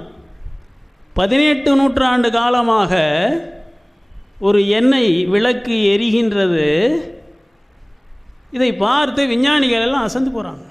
பதினெட்டு நூற்றாண்டு காலமாக ஒரு எண்ணெய் விளக்கு எரிகின்றது. இதை பார்த்து விஞ்ஞானிகள் எல்லாம் அசந்து போகிறாங்க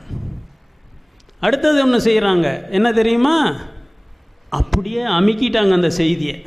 அடுத்தது ஒன்று செய்கிறாங்க என்ன தெரியுமா? அப்படியே அமுக்கிட்டாங்க அந்த செய்தியை.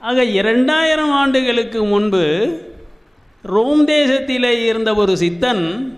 ஆக இரண்டாயிரம் ஆண்டுகளுக்கு முன்பு ரோம் தேசத்திலே இருந்த ஒரு சித்தன்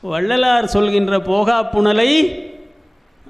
வள்ளலார் சொல்கின்ற போகா புனலை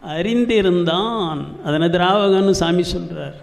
அறிந்திருந்தான் அதனை திராவகன்னு சாமி சொல்கிறார்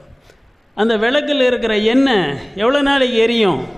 அந்த விளக்கில் இருக்கிற எண்ணெய் எவ்வளோ நாளைக்கு எரியும்?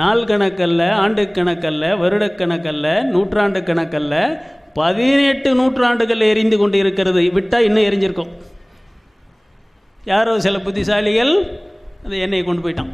நாள் கணக்கல்ல ஆண்டு கணக்கல்ல வருடக்கணக்கல்ல நூற்றாண்டு கணக்கல்ல பதினெட்டு நூற்றாண்டுகள் எரிந்து கொண்டு இருக்கிறது விட்டால் இன்னும் எரிஞ்சிருக்கும். யாரோ சில புத்திசாலிகள் அந்த எண்ணெயை கொண்டு போயிட்டான்.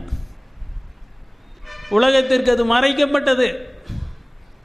உலகத்திற்கு அது மறைக்கப்பட்டது.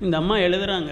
இந்த அம்மா எழுதுகிறாங்க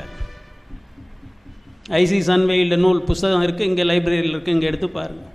ஐசி சன்வெயில் நூல் புஸ்தகம் இருக்குது இங்கே லைப்ரரியில் இருக்குது இங்கே எடுத்து பாருங்கள்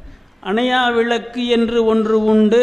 அணையா விளக்கு என்று ஒன்று உண்டு.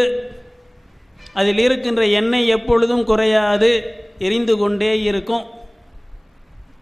அதில் இருக்கின்ற எண்ணெய் எப்பொழுதும் குறையாது எரிந்து கொண்டே இருக்கும்.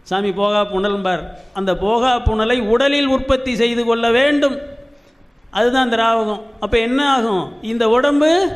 சாமி போகா புனல்பார் அந்த போகா புனலை உடலில் உற்பத்தி செய்து கொள்ள வேண்டும். அதுதான் திராவகம். அப்போ என்ன ஆகும்? இந்த உடம்பு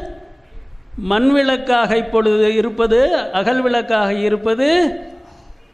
மண் விளக்காக இப்பொழுது இருப்பது அகல் விளக்காக இருப்பது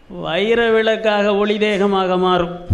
வைர விளக்காக ஒளி தேகமாக மாறும்.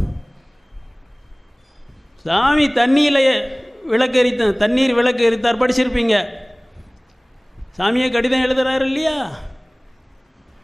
சாமி தண்ணியிலேயே விளக்கு எரித்த தண்ணீர் விளக்கு எரித்தார் படிச்சிருப்பீங்க. சாமியை கடிதம் எழுதுறாரு இல்லையா?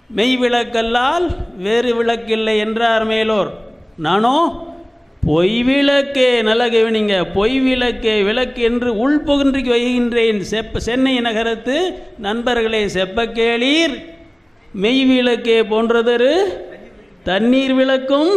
மெய் விளக்கல்லால் வேறு விளக்கில்லை என்றார் மேலோர். நானோ? பொய் விளக்கே நல்ல கவனிங்க பொய் விளக்கே விளக்கு என்று உள்புகின்றி வைகின்றேன். செப்ப சென்னை நகரத்து நண்பர்களே செப்ப கேளீர் மெய் விளக்கே போன்றதொரு தண்ணீர் விளக்கும்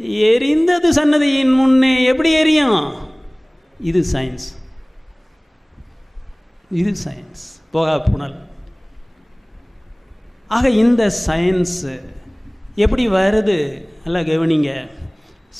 எரிந்தது சன்னதியின் முன்னே. எப்படி எரியும்? இது சயின்ஸ் இது சயின்ஸ் போகா புனல். ஆக இந்த சயின்ஸு எப்படி வருது? நல்லா கவனிங்க.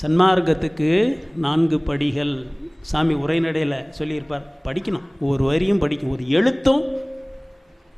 சன்மார்க்கத்துக்கு நான்கு படிகள். சாமி உரைநடையில் சொல்லியிருப்பார். படிக்கணும். ஒரு வரியும் படிக்கும் ஒரு எழுத்தும்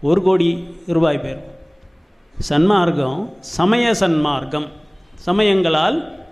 ஒரு கோடி ரூபாய் பேர். சன்மார்க்கம் சமய சன்மார்க்கம். சமயங்களால்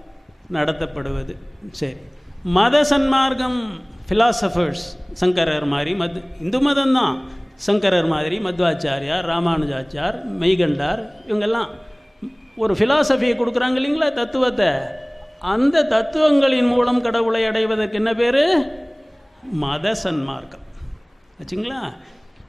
நடத்தப்படுவது. சரி. மத சன்மார்க்கம். ஃபிலாசபர்ஸ் சங்கரர் மாதிரி மத் இந்து மதம் தான் சங்கரர் மாதிரி மத்வாச்சாரியார் ராமானுஜாச்சார் மெய்கண்டார் இவங்கெல்லாம் ஒரு ஃபிலாசபியை கொடுக்குறாங்க இல்லைங்களா தத்துவத்தை? அந்த தத்துவங்களின் மூலம் கடவுளை அடைவதற்கு என்ன பேர்? மத சன்மார்க்கம் வச்சுங்களா?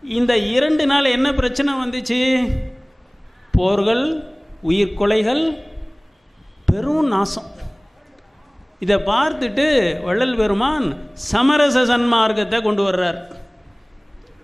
இந்த இரண்டு நாள் என்ன பிரச்சனை வந்துச்சு? போர்கள் உயிர்கொலைகள் பெரும் நாசம். இதை பார்த்துட்டு வள்ளல் பெருமான் சமரச சன்மார்க்கத்தை கொண்டு வர்றார்.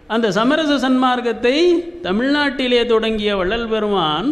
அந்த சமரச சன்மார்க்கத்தை தமிழ்நாட்டிலே தொடங்கிய வள்ளல் பெருமான்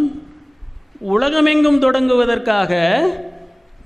உலகமெங்கும் தொடங்குவதற்காக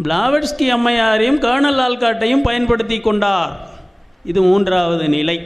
பிளாவட்ஸ்கி அம்மையாரையும் கர்னல் ஆல்காட்டையும் பயன்படுத்தி கொண்டார். இது மூன்றாவது நிலை.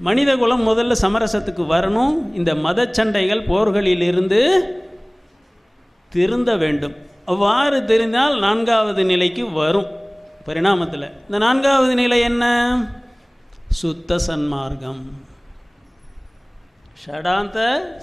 மனித குலம் முதல்ல சமரசத்துக்கு வரணும். இந்த மதச்சண்டைகள் போர்களிலிருந்து திருந்த வேண்டும். அவ்வாறு தெரிந்தால் நான்காவது நிலைக்கு வரும் பரிணாமத்தில். இந்த நான்காவது நிலை என்ன? சுத்த சன்மார்க்கம். ஷடாந்த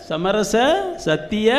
சமரச சத்திய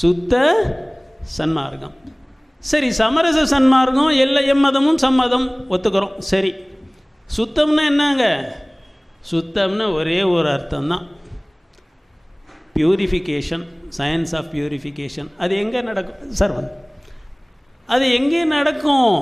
சுத்த சன்மார்க்கம். சரி சமரச சன்மார்க்கம் எல்லா எம்மதமும் சம்மதம் ஒத்துக்கிறோம். சரி சுத்தம்னா என்னங்க? சுத்தம்னு ஒரே ஒரு அர்த்தம் தான் பியூரிஃபிகேஷன் சயின்ஸ் ஆஃப் பியூரிஃபிகேஷன் அது எங்கே நடக்கும்? சார் வந்து. அது எங்கே நடக்கும்?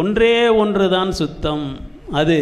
ஒன்றே ஒன்று தான் சுத்தம். அது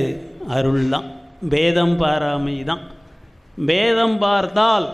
அருள் தான் பேதம் பாராமை தான் பேதம் பார்த்தால்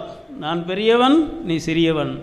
நான் பெரியவன் நீ சிறியவன்.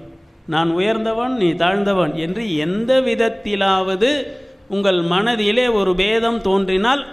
நான் உயர்ந்தவன் நீ தாழ்ந்தவன். என்று எந்த விதத்திலாவது உங்கள் மனதிலே ஒரு பேதம் தோன்றினால்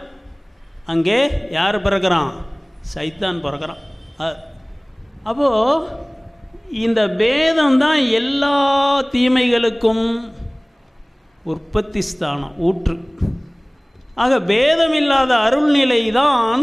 அங்கே யார் பிறக்கிறான்? சைத்தான் பிறக்கிறான். அப்போது இந்த பேதம் தான் எல்லா தீமைகளுக்கும் உற்பத்தி ஸ்தானம் ஊற்று. ஆக பேதமில்லாத அருள்நிலை தான்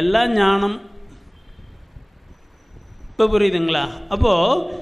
எல்லா ஞானம். இப்போ புரியுதுங்களா? அப்போது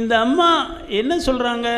இந்த அம்மா என்ன சொல்கிறாங்க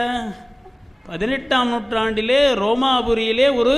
பதினெட்டாம் நூற்றாண்டிலே ரோமாபுரியிலே ஒரு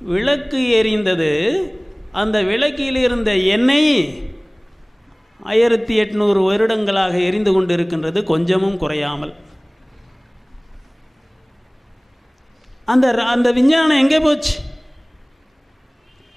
விளக்கு எரிந்தது அந்த விளக்கில் இருந்த எண்ணெய் ஆயிரத்தி எட்நூறு வருடங்களாக எரிந்து கொண்டிருக்கின்றது கொஞ்சமும் குறையாமல். அந்த அந்த விஞ்ஞானம் எங்கே போச்சு?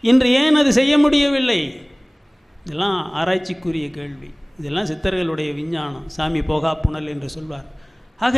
இன்று ஏன் அது செய்ய முடியவில்லை? இதெல்லாம் ஆராய்ச்சிக்குரிய கேள்வி. இதெல்லாம் சித்தர்களுடைய விஞ்ஞானம் சாமி போகா புனல் என்று சொல்வார். ஆக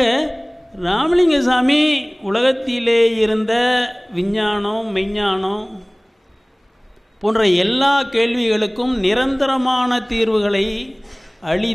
ராமலிங்க சாமி உலகத்திலே இருந்த விஞ்ஞானம் மெய்ஞானம் போன்ற எல்லா கேள்விகளுக்கும் நிரந்தரமான தீர்வுகளை அளி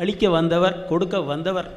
அளிக்க வந்தவர் கொடுக்க வந்தவர்.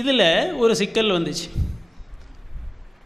இதில் ஒரு சிக்கல் வந்துச்சு.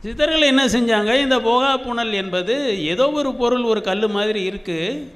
சித்தர்கள் என்ன செஞ்சாங்க? இந்த போகா புனல் என்பது ஏதோ ஒரு பொருள் ஒரு கல் மாதிரி இருக்குது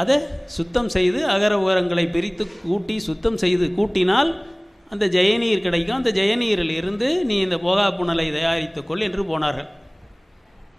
அதை சுத்தம் செய்து அகர உரங்களை பிரித்து கூட்டி சுத்தம் செய்து கூட்டினால் அந்த ஜெயநீர் கிடைக்கும். அந்த ஜெயநீரில் இருந்து நீ இந்த போகா புனலை தயாரித்துக்கொள் என்று போனார்கள்.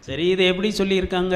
சரி இதை எப்படி சொல்லியிருக்காங்க?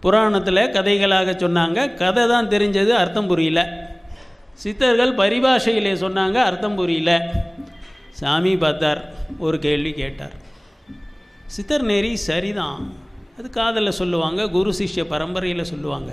புராணத்தில் கதைகளாக சொன்னாங்க. கதை தான் தெரிஞ்சது அர்த்தம் புரியல. சித்தர்கள் பரிபாஷையிலே சொன்னாங்க அர்த்தம் புரியல. சாமி பார்த்தார் ஒரு கேள்வி கேட்டார். சித்தர் நெறி சரிதான். அது காதலில் சொல்லுவாங்க குரு சிஷ்ய பரம்பரையில் சொல்லுவாங்க.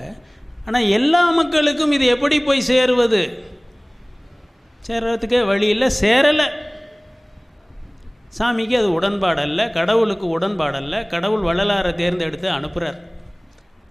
ஆனால் எல்லா மக்களுக்கும் இது எப்படி போய் சேருவது? சேர்றதுக்கே வழி இல்லை சேரலை. சாமிக்கு அது உடன்பாடல்ல கடவுளுக்கு உடன்பாடல்ல கடவுள் வள்ளலாரை தேர்ந்தெடுத்து அனுப்புகிறார்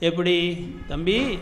எப்படி? தம்பி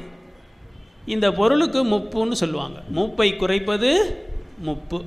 இந்த பொருளுக்கு முப்புன்னு சொல்லுவாங்க. மூப்பை குறைப்பது முப்பு.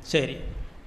சரி.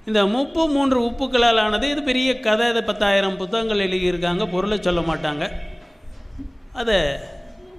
இந்த முப்பு மூன்று உப்புக்களால் ஆனது இது பெரிய கதை. இது பத்தாயிரம் புத்தகங்கள் எழுதியிருக்காங்க. பொருளை சொல்ல மாட்டாங்க. அதை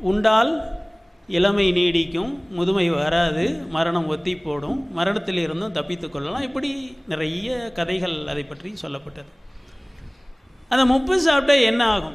உண்டால் இளமை நீடிக்கும் முதுமை வராது மரணம் ஒத்தி போடும் மரணத்திலிருந்தும் தப்பித்து கொள்ளலாம். இப்படி நிறைய கதைகள் அதை பற்றி சொல்லப்பட்டது. அந்த முப்பு சாப்பிட்டா என்ன ஆகும்?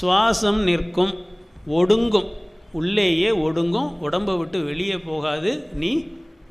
சுவாசம் நிற்கும் ஒடுங்கும். உள்ளேயே ஒடுங்கும் உடம்பை விட்டு வெளியே போகாது. நீ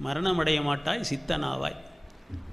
மரணமடைய மாட்டாய் சித்தனாவாய்.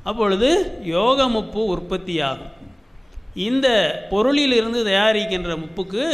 அப்பொழுது யோக முப்பு உற்பத்தியாகும். இந்த பொருளிலிருந்து தயாரிக்கின்ற முப்புக்கு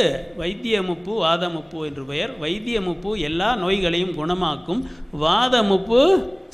வைத்திய முப்பு வாத முப்பு என்று பெயர். வைத்திய முப்பு எல்லா நோய்களையும் குணமாக்கும். வாத முப்பு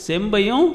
செம்பையும்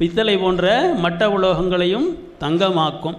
பித்தளை போன்ற மட்ட உலோகங்களையும் தங்கமாக்கும்.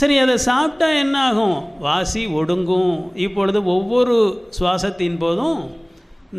சரி அதை சாப்பிட்டா என்ன ஆகும் வாசி ஒடுங்கும். இப்பொழுது ஒவ்வொரு சுவாசத்தின் போதும்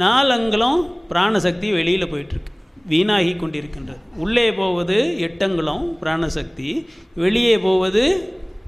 நாலங்களும் பிராணசக்தி வெளியில் போயிட்டுருக்கு வீணாகி கொண்டிருக்கின்றது உள்ளே போவது எட்டங்களும் பிராணசக்தி வெளியே போவது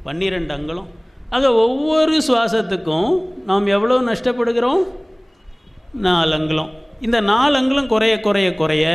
பன்னிரெண்டு அங்குலம் ஆக ஒவ்வொரு சுவாசத்துக்கும் நாம் எவ்வளோ நஷ்டப்படுகிறோம்? நாலங்களும். இந்த நாலங்களும் குறைய குறைய குறைய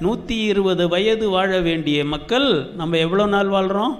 நூற்றி இருபது வயது வாழ வேண்டிய மக்கள் நம்ம எவ்வளோ நாள் வாழ்கிறோம்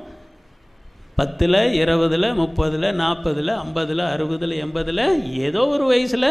பத்தில் இருபதில் முப்பதில் நாற்பதில் ஐம்பதில் அறுபதில் எண்பதில் ஏதோ ஒரு வயசில்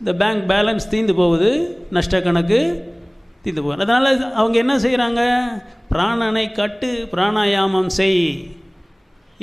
இந்த பேங்க் பேலன்ஸ் தீந்து போகுது நஷ்ட கணக்கு தீந்து போகுது. அதனால் அவங்க என்ன செய்கிறாங்க பிராணனை கட்டு பிராணாயாமம் செய்.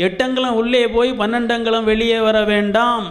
எட்டங்களும் உள்ளே போய் பன்னெண்டங்களும் வெளியே வர வேண்டாம்.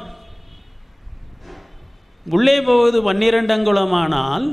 உள்ளே போவது பன்னிரெண்டங்குளமானால்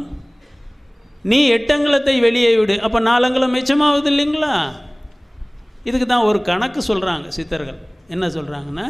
நீ எட்டங்குளத்தை வெளியே விடு. அப்போ நாலங்குளம் மிச்சமாகுது இல்லைங்களா இதுக்கு தான் ஒரு கணக்கு சொல்கிறாங்க சித்தர்கள். என்ன சொல்கிறாங்கன்னா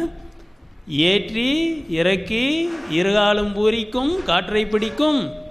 ஏற்றி இறக்கி இருகாலும் பூரிக்கும் காற்றை பிடிக்கும்.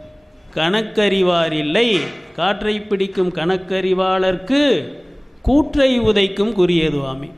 கணக்கறிவார் இல்லை காற்றை பிடிக்கும் கணக்கறிவாளர்க்கு கூற்றை உதைக்கும் குறியதுவாமே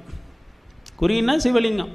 குறின்னா சிவலிங்கம்.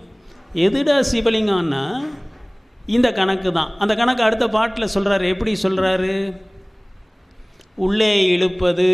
எதுடா சிவலிங்கம்னா இந்த கணக்கு தான். அந்த கணக்கு அடுத்த பாட்டில் சொல்கிறாரு எப்படி சொல்கிறாரு உள்ளே இழுப்பது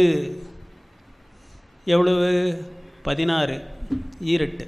எவ்வளவு? பதினாறு. ஈரெட்டு.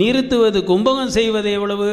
நிறுத்துவது கும்பகம் செய்வது எவ்வளவு?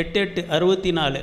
எட்டு எட்டு அறுபத்தி நாலு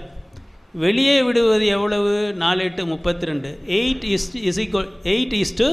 வெளியே விடுவது எவ்வளவு? நாலு எட்டு முப்பத்தி ரெண்டு eight is is equal eight is to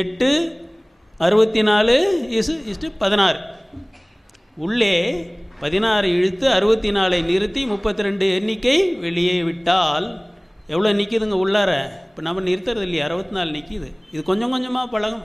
எட்டு அறுபத்தி நாலு இஸ் இஸ்டு பதினாறு. உள்ளே பதினாறு இழுத்து அறுபத்தி நாலை நிறுத்தி முப்பத்தி ரெண்டு எண்ணிக்கை வெளியே விட்டால் எவ்வளோ நிற்கிதுங்க உள்ளார? இப்போ நம்ம நிறுத்துறது இல்லையா அறுபத்தி நாலு நிற்கிது இது கொஞ்சம் கொஞ்சமாக பழகும்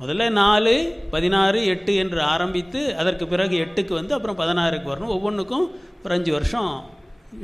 முதல்ல நாலு பதினாறு எட்டு என்று ஆரம்பித்து அதற்கு பிறகு எட்டுக்கு வந்து அப்புறம் பதினாறுக்கு வரணும். ஒவ்வொன்றுக்கும் ஒரு அஞ்சு வருஷம்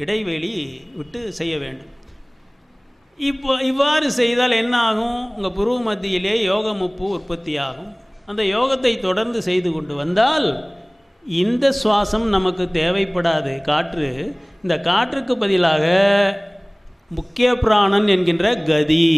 இடைவெளி விட்டு செய்ய வேண்டும். இப்போ இவ்வாறு செய்தால் என்ன ஆகும்? உங்கள் புருவ மத்தியிலே யோக முப்பு உற்பத்தி ஆகும். அந்த யோகத்தை தொடர்ந்து செய்து கொண்டு வந்தால் இந்த சுவாசம் நமக்கு தேவைப்படாது. காற்று இந்த காற்றுக்கு பதிலாக முக்கிய பிராணன் என்கின்ற கதி.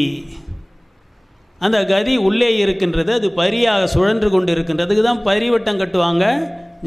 அந்த கதி உள்ளே இருக்கின்றது அது பரியாக சுழன்று கொண்டு இருக்கின்றதுக்கு தான் பரிவட்டம் கட்டுவாங்க.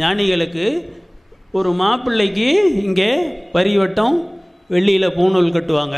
ஞானிகளுக்கு ஒரு மாப்பிள்ளைக்கு இங்கே பரிவட்டம் வெள்ளியில் பூணூல் கட்டுவாங்க.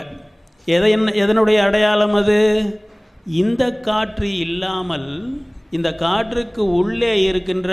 எதை என்ன எதனுடைய அடையாளம் அது? இந்த காற்று இல்லாமல் இந்த காற்றுக்கு உள்ளே இருக்கின்ற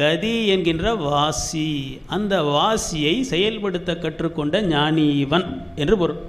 கதி என்கின்ற வாசி அந்த வாசியை செயல்படுத்த கற்றுக்கொண்ட ஞானி இவன் என்று பொருள்.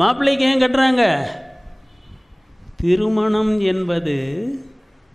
மாப்பிள்ளைக்கு ஏன் கட்டுறாங்க? திருமணம் என்பது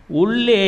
உள்ளே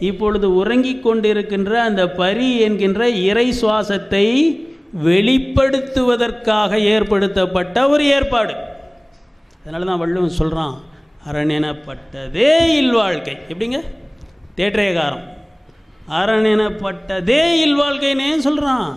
இப்பொழுது உறங்கிக் கொண்டிருக்கின்ற அந்த பரி என்கின்ற இறை சுவாசத்தை வெளிப்படுத்துவதற்காக ஏற்படுத்தப்பட்ட ஒரு ஏற்பாடு. அதனால தான் வள்ளுவன் சொல்கிறான் அரணெனப்பட்டதே இல்வாழ்க்கை. எப்படிங்க? தேற்றையகாரம். அரணெனப்பட்டதே இல்வாழ்க்கைன்னே சொல்கிறான்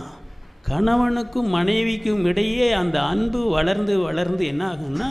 கணவனுக்கும் மனைவிக்கும் இடையே அந்த அன்பு வளர்ந்து வளர்ந்து என்ன ஆகும்னா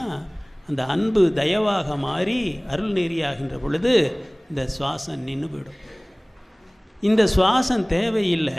அந்த அன்பு தயவாக மாறி அருள் நெறியாகின்ற பொழுது இந்த சுவாசம் நின்று போயிடும். இந்த சுவாசம் தேவையில்லை.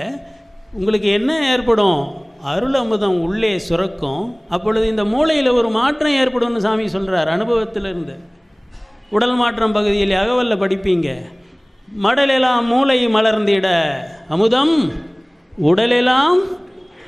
உங்களுக்கு என்ன ஏற்படும்? அருள் அமுதம் உள்ளே சுரக்கும். அப்பொழுது இந்த மூளையில் ஒரு மாற்றம் ஏற்படும்னு சாமி சொல்கிறார் அனுபவத்திலிருந்து. உடல் மாற்றம் பகுதியில் அகவல்ல படிப்பீங்க. மடலெல்லாம் மூளை மலர்ந்திட அமுதம் உடலெல்லாம்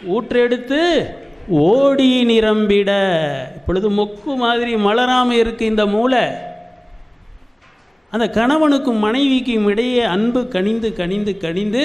ஊற்றெடுத்து ஓடி நிரம்பிட பொழுது மொக்கு மாதிரி மலராமல் இருக்கு இந்த மூளை. அந்த கணவனுக்கும் மனைவிக்கும் இடையே அன்பு கனிந்து கனிந்து கனிந்து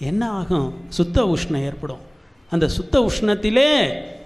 என்ன ஆகும்? சுத்த உஷ்ணம் ஏற்படும். அந்த சுத்த உஷ்ணத்திலே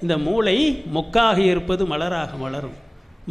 இந்த மூளை மொக்காக இருப்பது மலராக மலரும்.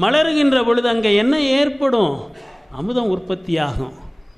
மலருகின்ற பொழுது அங்கே என்ன ஏற்படும்? அமுதம் உற்பத்தியாகும்.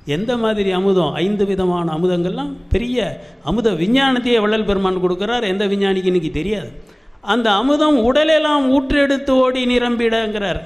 எந்த மாதிரி அமுதம்? ஐந்து விதமான அமுதங்கள்லாம் பெரிய அமுத விஞ்ஞானத்தையே வள்ளல் பெருமான் கொடுக்குறார். எந்த விஞ்ஞானிக்கு இன்றைக்கி தெரியாது. அந்த அமுதம் உடலெல்லாம் ஊற்றெடுத்து ஓடி நிரம்பிடங்கிறார்.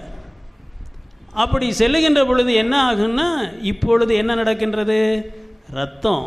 அப்படி செல்லுகின்ற பொழுது என்ன ஆகுன்னா இப்பொழுது என்ன நடக்கின்றது? ரத்தம்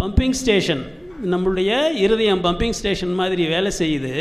பம்பிங் ஸ்டேஷன் நம்மளுடைய இருதயம் பம்பிங் ஸ்டேஷன் மாதிரி வேலை செய்து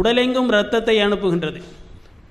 உடலெங்கும் ரத்தத்தை அனுப்புகின்றது.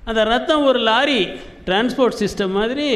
அந்த ரத்தம் ஒரு லாரி டிரான்ஸ்போர்ட் சிஸ்டம் மாதிரி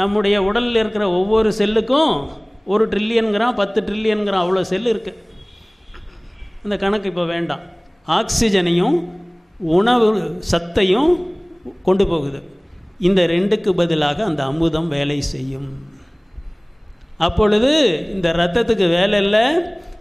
நம்முடைய உடலில் இருக்கிற ஒவ்வொரு செல்லுக்கும் ஒரு ட்ரில்லியன்கிறான் பத்து ட்ரில்லியன்கிறான் அவ்வளோ செல் இருக்குது அந்த கணக்கு இப்போ வேண்டாம். ஆக்சிஜனையும் உணவு சத்தையும் கொண்டு போகுது. இந்த ரெண்டுக்கு பதிலாக அந்த அமுதம் வேலை செய்யும். அப்பொழுது இந்த ரத்தத்துக்கு வேலை இல்லை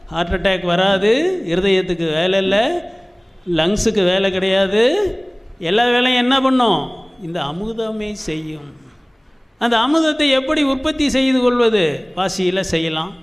ஹார்ட் அட்டாக் வராது இருதயத்துக்கு வேலை இல்லை லங்ஸுக்கு வேலை கிடையாது. எல்லா வேலையும் என்ன பண்ணும்? இந்த அமுதமே செய்யும். அந்த அமுதத்தை எப்படி உற்பத்தி செய்து கொள்வது? வாசியில் செய்யலாம்.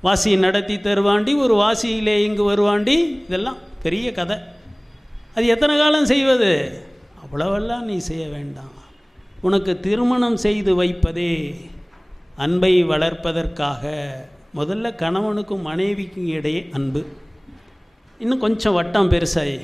வாசி நடத்தி தருவாண்டி ஒரு வாசியிலே இங்கு வருவாண்டி இதெல்லாம். பெரிய கதை. அது எத்தனை காலம் செய்வது? அவ்வளவெல்லாம் நீ செய்ய வேண்டாம். உனக்கு திருமணம் செய்து வைப்பதே அன்பை வளர்ப்பதற்காக. முதல்ல கணவனுக்கும் மனைவிக்கும் இடையே அன்பு. இன்னும் கொஞ்சம் வட்டம் பெருசாயி.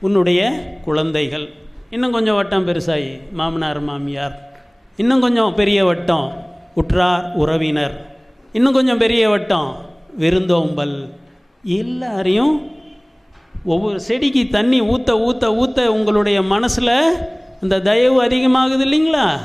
உன்னுடைய குழந்தைகள். இன்னும் கொஞ்சம் வட்டம் பெருசாயி. மாமனார் மாமியார். இன்னும் கொஞ்சம் பெரிய வட்டம். உற்றார் உறவினர். இன்னும் கொஞ்சம் பெரிய வட்டம். விருந்தோம்பல். எல்லாரையும் ஒவ்வொரு செடிக்கு தண்ணி ஊற்ற ஊற்ற ஊற்ற உங்களுடைய மனசில் அந்த தயவு அதிகமாகுது இல்லைங்களா?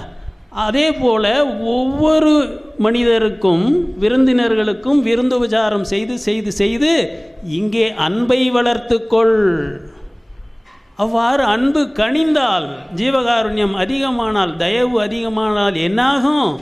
அதே போல் ஒவ்வொரு மனிதருக்கும் விருந்தினர்களுக்கும் விருந்து உபச்சாரம் செய்து செய்து செய்து இங்கே அன்பை வளர்த்துக்கொள். அவ்வாறு அன்பு கனிந்தால் ஜீவகாருண்யம் அதிகமானால் தயவு அதிகமானால் என்னாகும்?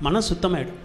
மன சுத்தமாயிடும்.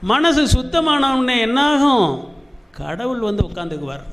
மனசு சுத்தமான உடனே என்னாகும்? கடவுள் வந்து உட்காந்துக்குவார்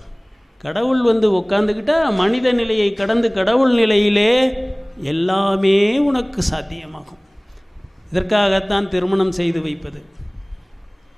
கடவுள் வந்து உட்காந்துக்கிட்டா மனித நிலையை கடந்து கடவுள் நிலையிலே எல்லாமே உனக்கு சாத்தியமாகும். இதற்காகத்தான் திருமணம் செய்து வைப்பது.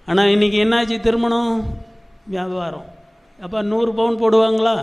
ஆனால் இன்றைக்கி என்னாச்சு திருமணம்? வியாபாரம். அப்போ நூறு பவுன் போடுவாங்களா?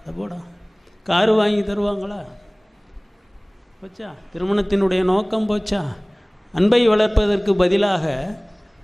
அதை போட. காரு வாங்கி தருவாங்களா? போச்சா? திருமணத்தினுடைய நோக்கம் போச்சா? அன்பை வளர்ப்பதற்கு பதிலாக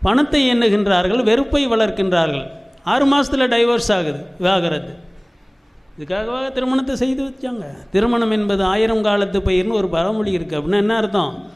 பணத்தை எண்ணுகின்றார்கள் வெறுப்பை வளர்க்கின்றார்கள். ஆறு மாதத்தில் டைவர்ஸ் ஆகுது விவாகரத்து இதுக்காகவாக திருமணத்தை செய்து வச்சாங்க. திருமணம் என்பது ஆயிரம் காலத்து பயிர்னு ஒரு பழமொழி இருக்குது அப்படின்னா என்ன அர்த்தம்?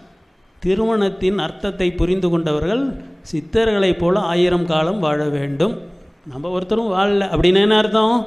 திருமணத்தின் அர்த்தத்தை புரிந்து கொண்டவர்கள் சித்தர்களைப் போல ஆயிரம் காலம் வாழ வேண்டும். நம்ம ஒருத்தரும் வாழல. அப்படின்னு என்ன அர்த்தம்?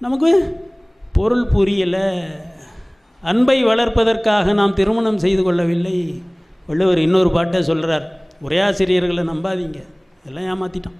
நமக்கு பொருள் புரியலை. அன்பை வளர்ப்பதற்காக நாம் திருமணம் செய்து கொள்ளவில்லை. வள்ளுவர் இன்னொரு பாட்டை சொல்கிறார் உரையாசிரியர்களை நம்பாதீங்க. எல்லாம் ஏமாற்றிட்டான்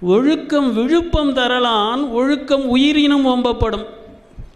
ஒழுக்கம் விழுப்பம் தரலான் ஒழுக்கம் உயிரினும் ஓம்பப்படும்.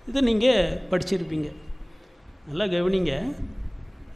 இது நீங்கள் படிச்சிருப்பீங்க. நல்லா கவனிங்க.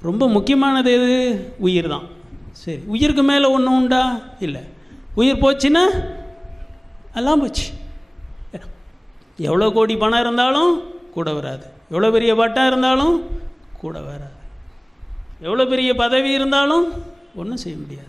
ரொம்ப முக்கியமானது எது? உயிர் தான். சரி உயிருக்கு மேலே ஒன்று உண்டா? இல்லை. உயிர் போச்சுன்னா? எல்லாம் போச்சு. எவ்வளோ கோடி பணம் இருந்தாலும் கூட வராது. எவ்வளோ பெரிய பட்டம் இருந்தாலும் கூட வராது. எவ்வளோ பெரிய பதவி இருந்தாலும் ஒன்றும் செய்ய முடியாது.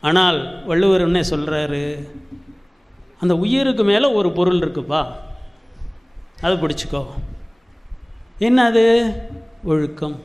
ஆனால் வள்ளுவர் என்ன சொல்கிறாரு அந்த உயிருக்கு மேலே ஒரு பொருள் இருக்குப்பா. அதை பிடிச்சிக்கோ. என்ன அது ஒழுக்கம்.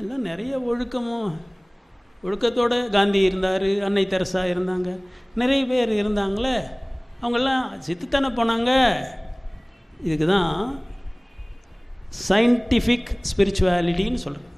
எல்லாம் நிறைய ஒழுக்கமும் ஒழுக்கத்தோடு காந்தி இருந்தார் அன்னை தெரசா இருந்தாங்க. நிறைய பேர் இருந்தாங்களே. அவங்கெல்லாம் சித்துத்தானே போனாங்க. இதுக்கு தான் சயின்டிஃபிக் ஸ்பிரிச்சுவாலிட்டின்னு சொல்கிறேன்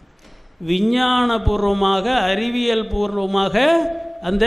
விஞ்ஞானபூர்வமாக அறிவியல் பூர்வமாக அந்த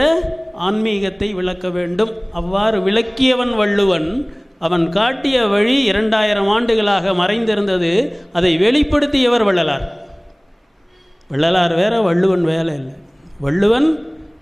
ஆன்மீகத்தை விளக்க வேண்டும். அவ்வாறு விளக்கியவன் வள்ளுவன் அவன் காட்டிய வழி இரண்டாயிரம் ஆண்டுகளாக மறைந்திருந்தது அதை வெளிப்படுத்தியவர் வள்ளலார். வள்ளலார் வேற வள்ளுவன் வேலை இல்லை. வள்ளுவன்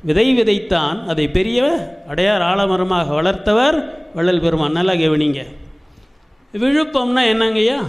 விதை விதைத்தான் அதை பெரிய அடையார் ஆலமரமாக வளர்த்தவர் வள்ளல் பெருமான். நல்லா கவனிங்க. விழுப்பம்னா என்னங்கய்யா?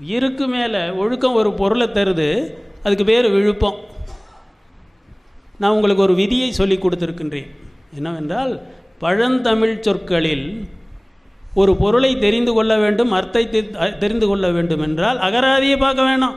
உயிருக்கு மேலே ஒழுக்கம் ஒரு பொருளை தருது அதுக்கு பேர் விழுப்பம். நான் உங்களுக்கு ஒரு விதியை சொல்லி கொடுத்துருக்கின்றேன். என்னவென்றால் பழந்தமிழ் சொற்களில் ஒரு பொருளை தெரிந்து கொள்ள வேண்டும் அர்த்தத்தை தெரிந்து கொள்ள வேண்டும் என்றால் அகராதியை பார்க்க வேணாம்.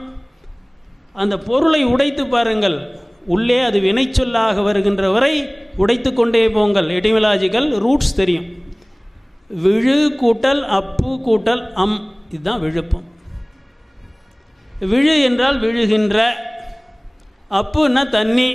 அந்த பொருளை உடைத்து பாருங்கள். உள்ளே அது வினைச்சொல்லாக வருகின்ற வரை உடைத்து கொண்டே போங்கள். எட்டிமலாஜிக்கல் ரூட்ஸ் தெரியும். விழு கூட்டல் அப்பு கூட்டல் அம். இதுதான் விழுப்பம். விழு என்றால் விழுகின்ற அப்புன்னா தண்ணி.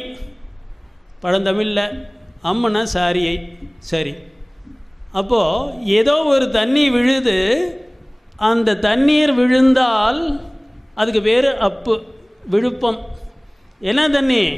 பழந்தமிழில் அம்மனா சாரியை. சரி. அப்போது ஏதோ ஒரு தண்ணி விழுது அந்த தண்ணீர் விழுந்தால் அதுக்கு வேறு அப்பு விழுப்பம். என்ன தண்ணி?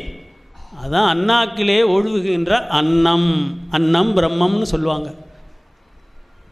அதான் அண்ணாக்கிலே ஒழுகுகின்ற அன்னம். அன்னம் பிரம்மம்னு சொல்லுவாங்க.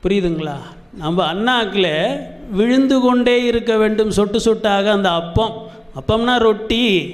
புரியுதுங்களா? நம்ம அண்ணாக்கில் விழுந்து கொண்டே இருக்க வேண்டும் சொட்டு சொட்டாக அந்த அப்பம். அப்பம்னா ரொட்டி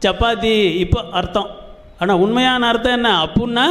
சப்பாத்தி இப்போ அர்த்தம். ஆனால் உண்மையான அர்த்தம் என்ன? அப்புன்னா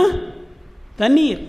தண்ணீர்.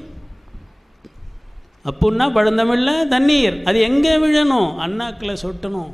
அப்புன்னா பழந்தமிழில் தண்ணீர். அது எங்கே விழணும்? அண்ணாக்கில் சொட்டணும்.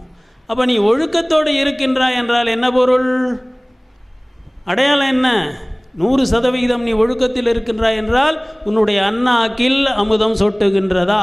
அப்போ நீ ஒழுக்கத்தோடு இருக்கின்றாய் என்றால் என்ன பொருள்? அடையாளம் என்ன? நூறு சதவிகிதம் நீ ஒழுக்கத்தில் இருக்கின்றாய் என்றால் உன்னுடைய அண்ணாக்கில் அமுதம் சொட்டுகின்றதா?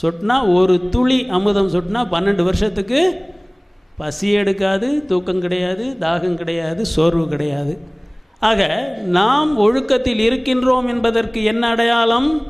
சொட்டினா ஒரு துளி அமுதம் சொட்டினா பன்னெண்டு வருஷத்துக்கு பசி எடுக்காது தூக்கம் கிடையாது தாகம் கிடையாது சோர்வு கிடையாது. ஆக நாம் ஒழுக்கத்தில் இருக்கின்றோம் என்பதற்கு என்ன அடையாளம்?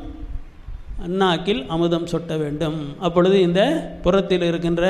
அண்ணாக்கில் அமுதம் சொட்ட வேண்டும். அப்பொழுது இந்த புறத்தில் இருக்கின்ற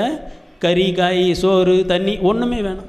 கறி காய் சோறு தண்ணி ஒன்றுமே வேணாம்.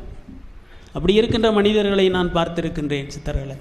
அப்படி இருக்கின்ற மனிதர்களை நான் பார்த்திருக்கின்றேன் சித்தர்களை.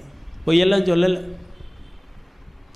பொய்யெல்லாம் சொல்லலை.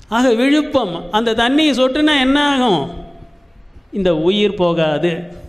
ஆக விழுப்பம் அந்த தண்ணியை சொட்டுனா என்ன ஆகும்? இந்த உயிர் போகாது.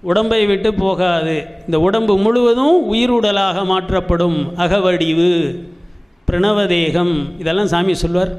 உடம்பை விட்டு போகாது. இந்த உடம்பு முழுவதும் உயிருடலாக மாற்றப்படும் அகவடிவு பிரணவதேகம் இதெல்லாம் சாமி சொல்வார்.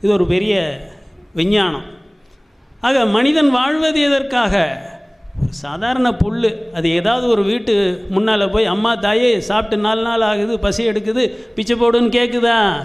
இது ஒரு பெரிய விஞ்ஞானம். ஆக மனிதன் வாழ்வது எதற்காக? ஒரு சாதாரண புல் அது ஏதாவது ஒரு வீட்டு முன்னால் போய் அம்மா தாயே சாப்பிட்டு நாலு நாள் ஆகுது பசி எடுக்குது பிச்சை போடுன்னு கேட்குதா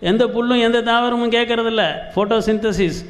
எந்த புல்லும் எந்த தாவரமும் கேட்குறதில்ல ஃபோட்டோ சிந்தசிஸ்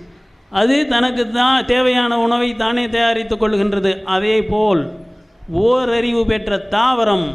அது தனக்கு தான் தேவையான உணவை தானே தயாரித்து கொள்கின்றது. அதே போல் ஓரறிவு பெற்ற தாவரம்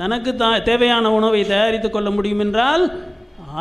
தனக்கு தா தேவையான உணவை தயாரித்து கொள்ள முடியும் என்றால்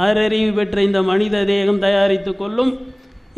ஆறறிவு பெற்ற இந்த மனித தேகம் தயாரித்து கொள்ளும்.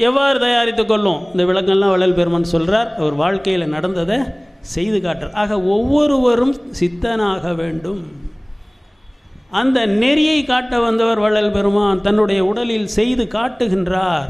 எவ்வாறு தயாரித்து கொள்ளும்? இந்த விளக்கம்லாம் வள்ளல் பெருமான் சொல்கிறார் அவர் வாழ்க்கையில் நடந்ததை செய்து காட்டுறார். ஆக ஒவ்வொருவரும் சித்தனாக வேண்டும். அந்த நெறியை காட்ட வந்தவர் வள்ளல் பெருமான் தன்னுடைய உடலில் செய்து காட்டுகின்றார்.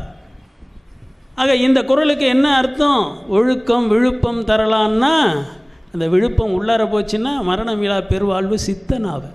ஆக இந்த குரலுக்கு என்ன அர்த்தம்? ஒழுக்கம் விழுப்பம் தரலான்னா அந்த விழுப்பம் உள்ளார போச்சுன்னா மரணமிழா பெருவாழ்வு சித்தனாவை.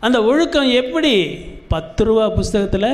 அந்த ஒழுக்கம் எப்படி? பத்து ரூபா புஸ்தகத்தில்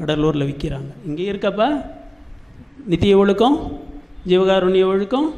வடலூரில் விற்கிறாங்க இங்கே இருக்கப்பா. நித்திய ஒழுக்கம் ஜீவகாருண்ய ஒழுக்கம்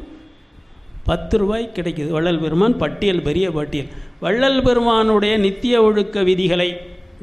பத்து ரூபாய் கிடைக்குது. வள்ளல் பெருமான் பட்டியல் பெரிய பட்டியல். வள்ளல் பெருமானுடைய நித்திய ஒழுக்க விதிகளை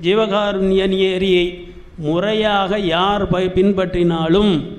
ஜீவகாருண்ய நியரியை முறையாக யார் ப பின்பற்றினாலும்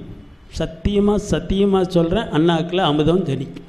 சத்தியமாக சத்தியமாக சொல்கிறேன் அண்ணாக்கில் அமுதம் ஜனிக்கும்.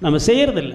நம்ம செய்கிறதில்ல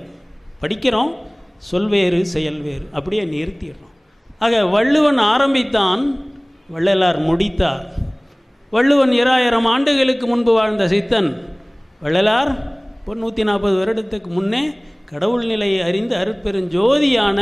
படிக்கிறோம் சொல் வேறு செயல் வேறு. அப்படியே நிறுத்திடுறோம். ஆக வள்ளுவன் ஆரம்பித்தான் வள்ளலார் முடித்தார். வள்ளுவன் இராயிரம் ஆண்டுகளுக்கு முன்பு வாழ்ந்த சித்தன் வள்ளலார் இப்போ நூற்றி நாற்பது வருடத்துக்கு முன்னே கடவுள் நிலையை அறிந்து அருட்பெருஞ்சோதியான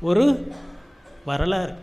ஒரு வரலாறு.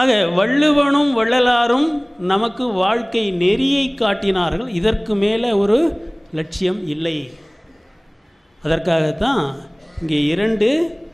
ஆக வள்ளுவனும் வள்ளலாரும் நமக்கு வாழ்க்கை நெறியை காட்டினார்கள். இதற்கு மேலே ஒரு லட்சியம் இல்லை. அதற்காகத்தான் இங்கே இரண்டு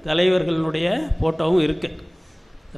தலைவர்களுடைய ஃபோட்டோவும் இருக்கு.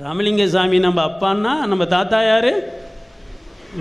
ராமலிங்க சாமி நம்ம அப்பான்னா நம்ம தாத்தா யார்?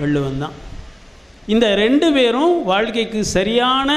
வள்ளுவன் தான். இந்த ரெண்டு பேரும் வாழ்க்கைக்கு சரியான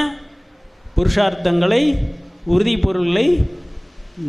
புருஷார்த்தங்களை உறுதி பொருள்களை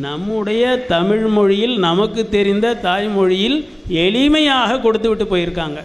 நம்முடைய தமிழ் மொழியில் நமக்கு தெரிந்த தாய்மொழியில் எளிமையாக கொடுத்து விட்டு போயிருக்காங்க.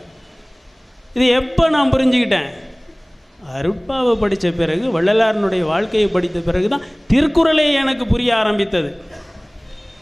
இது எப்போ நான் புரிஞ்சுக்கிட்டேன்? அருட்பாவை படித்த பிறகு வள்ளலாரனுடைய வாழ்க்கையை படித்த பிறகு தான் திருக்குறளே எனக்கு புரிய ஆரம்பித்தது.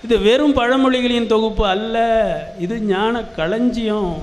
இது வெறும் பழமொழிகளின் தொகுப்பு அல்ல இது ஞான களஞ்சியம்.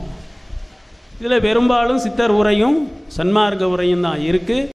இதில் பெரும்பாலும் சித்தர் உரையும் சன்மார்க்க உரையும் தான் இருக்குது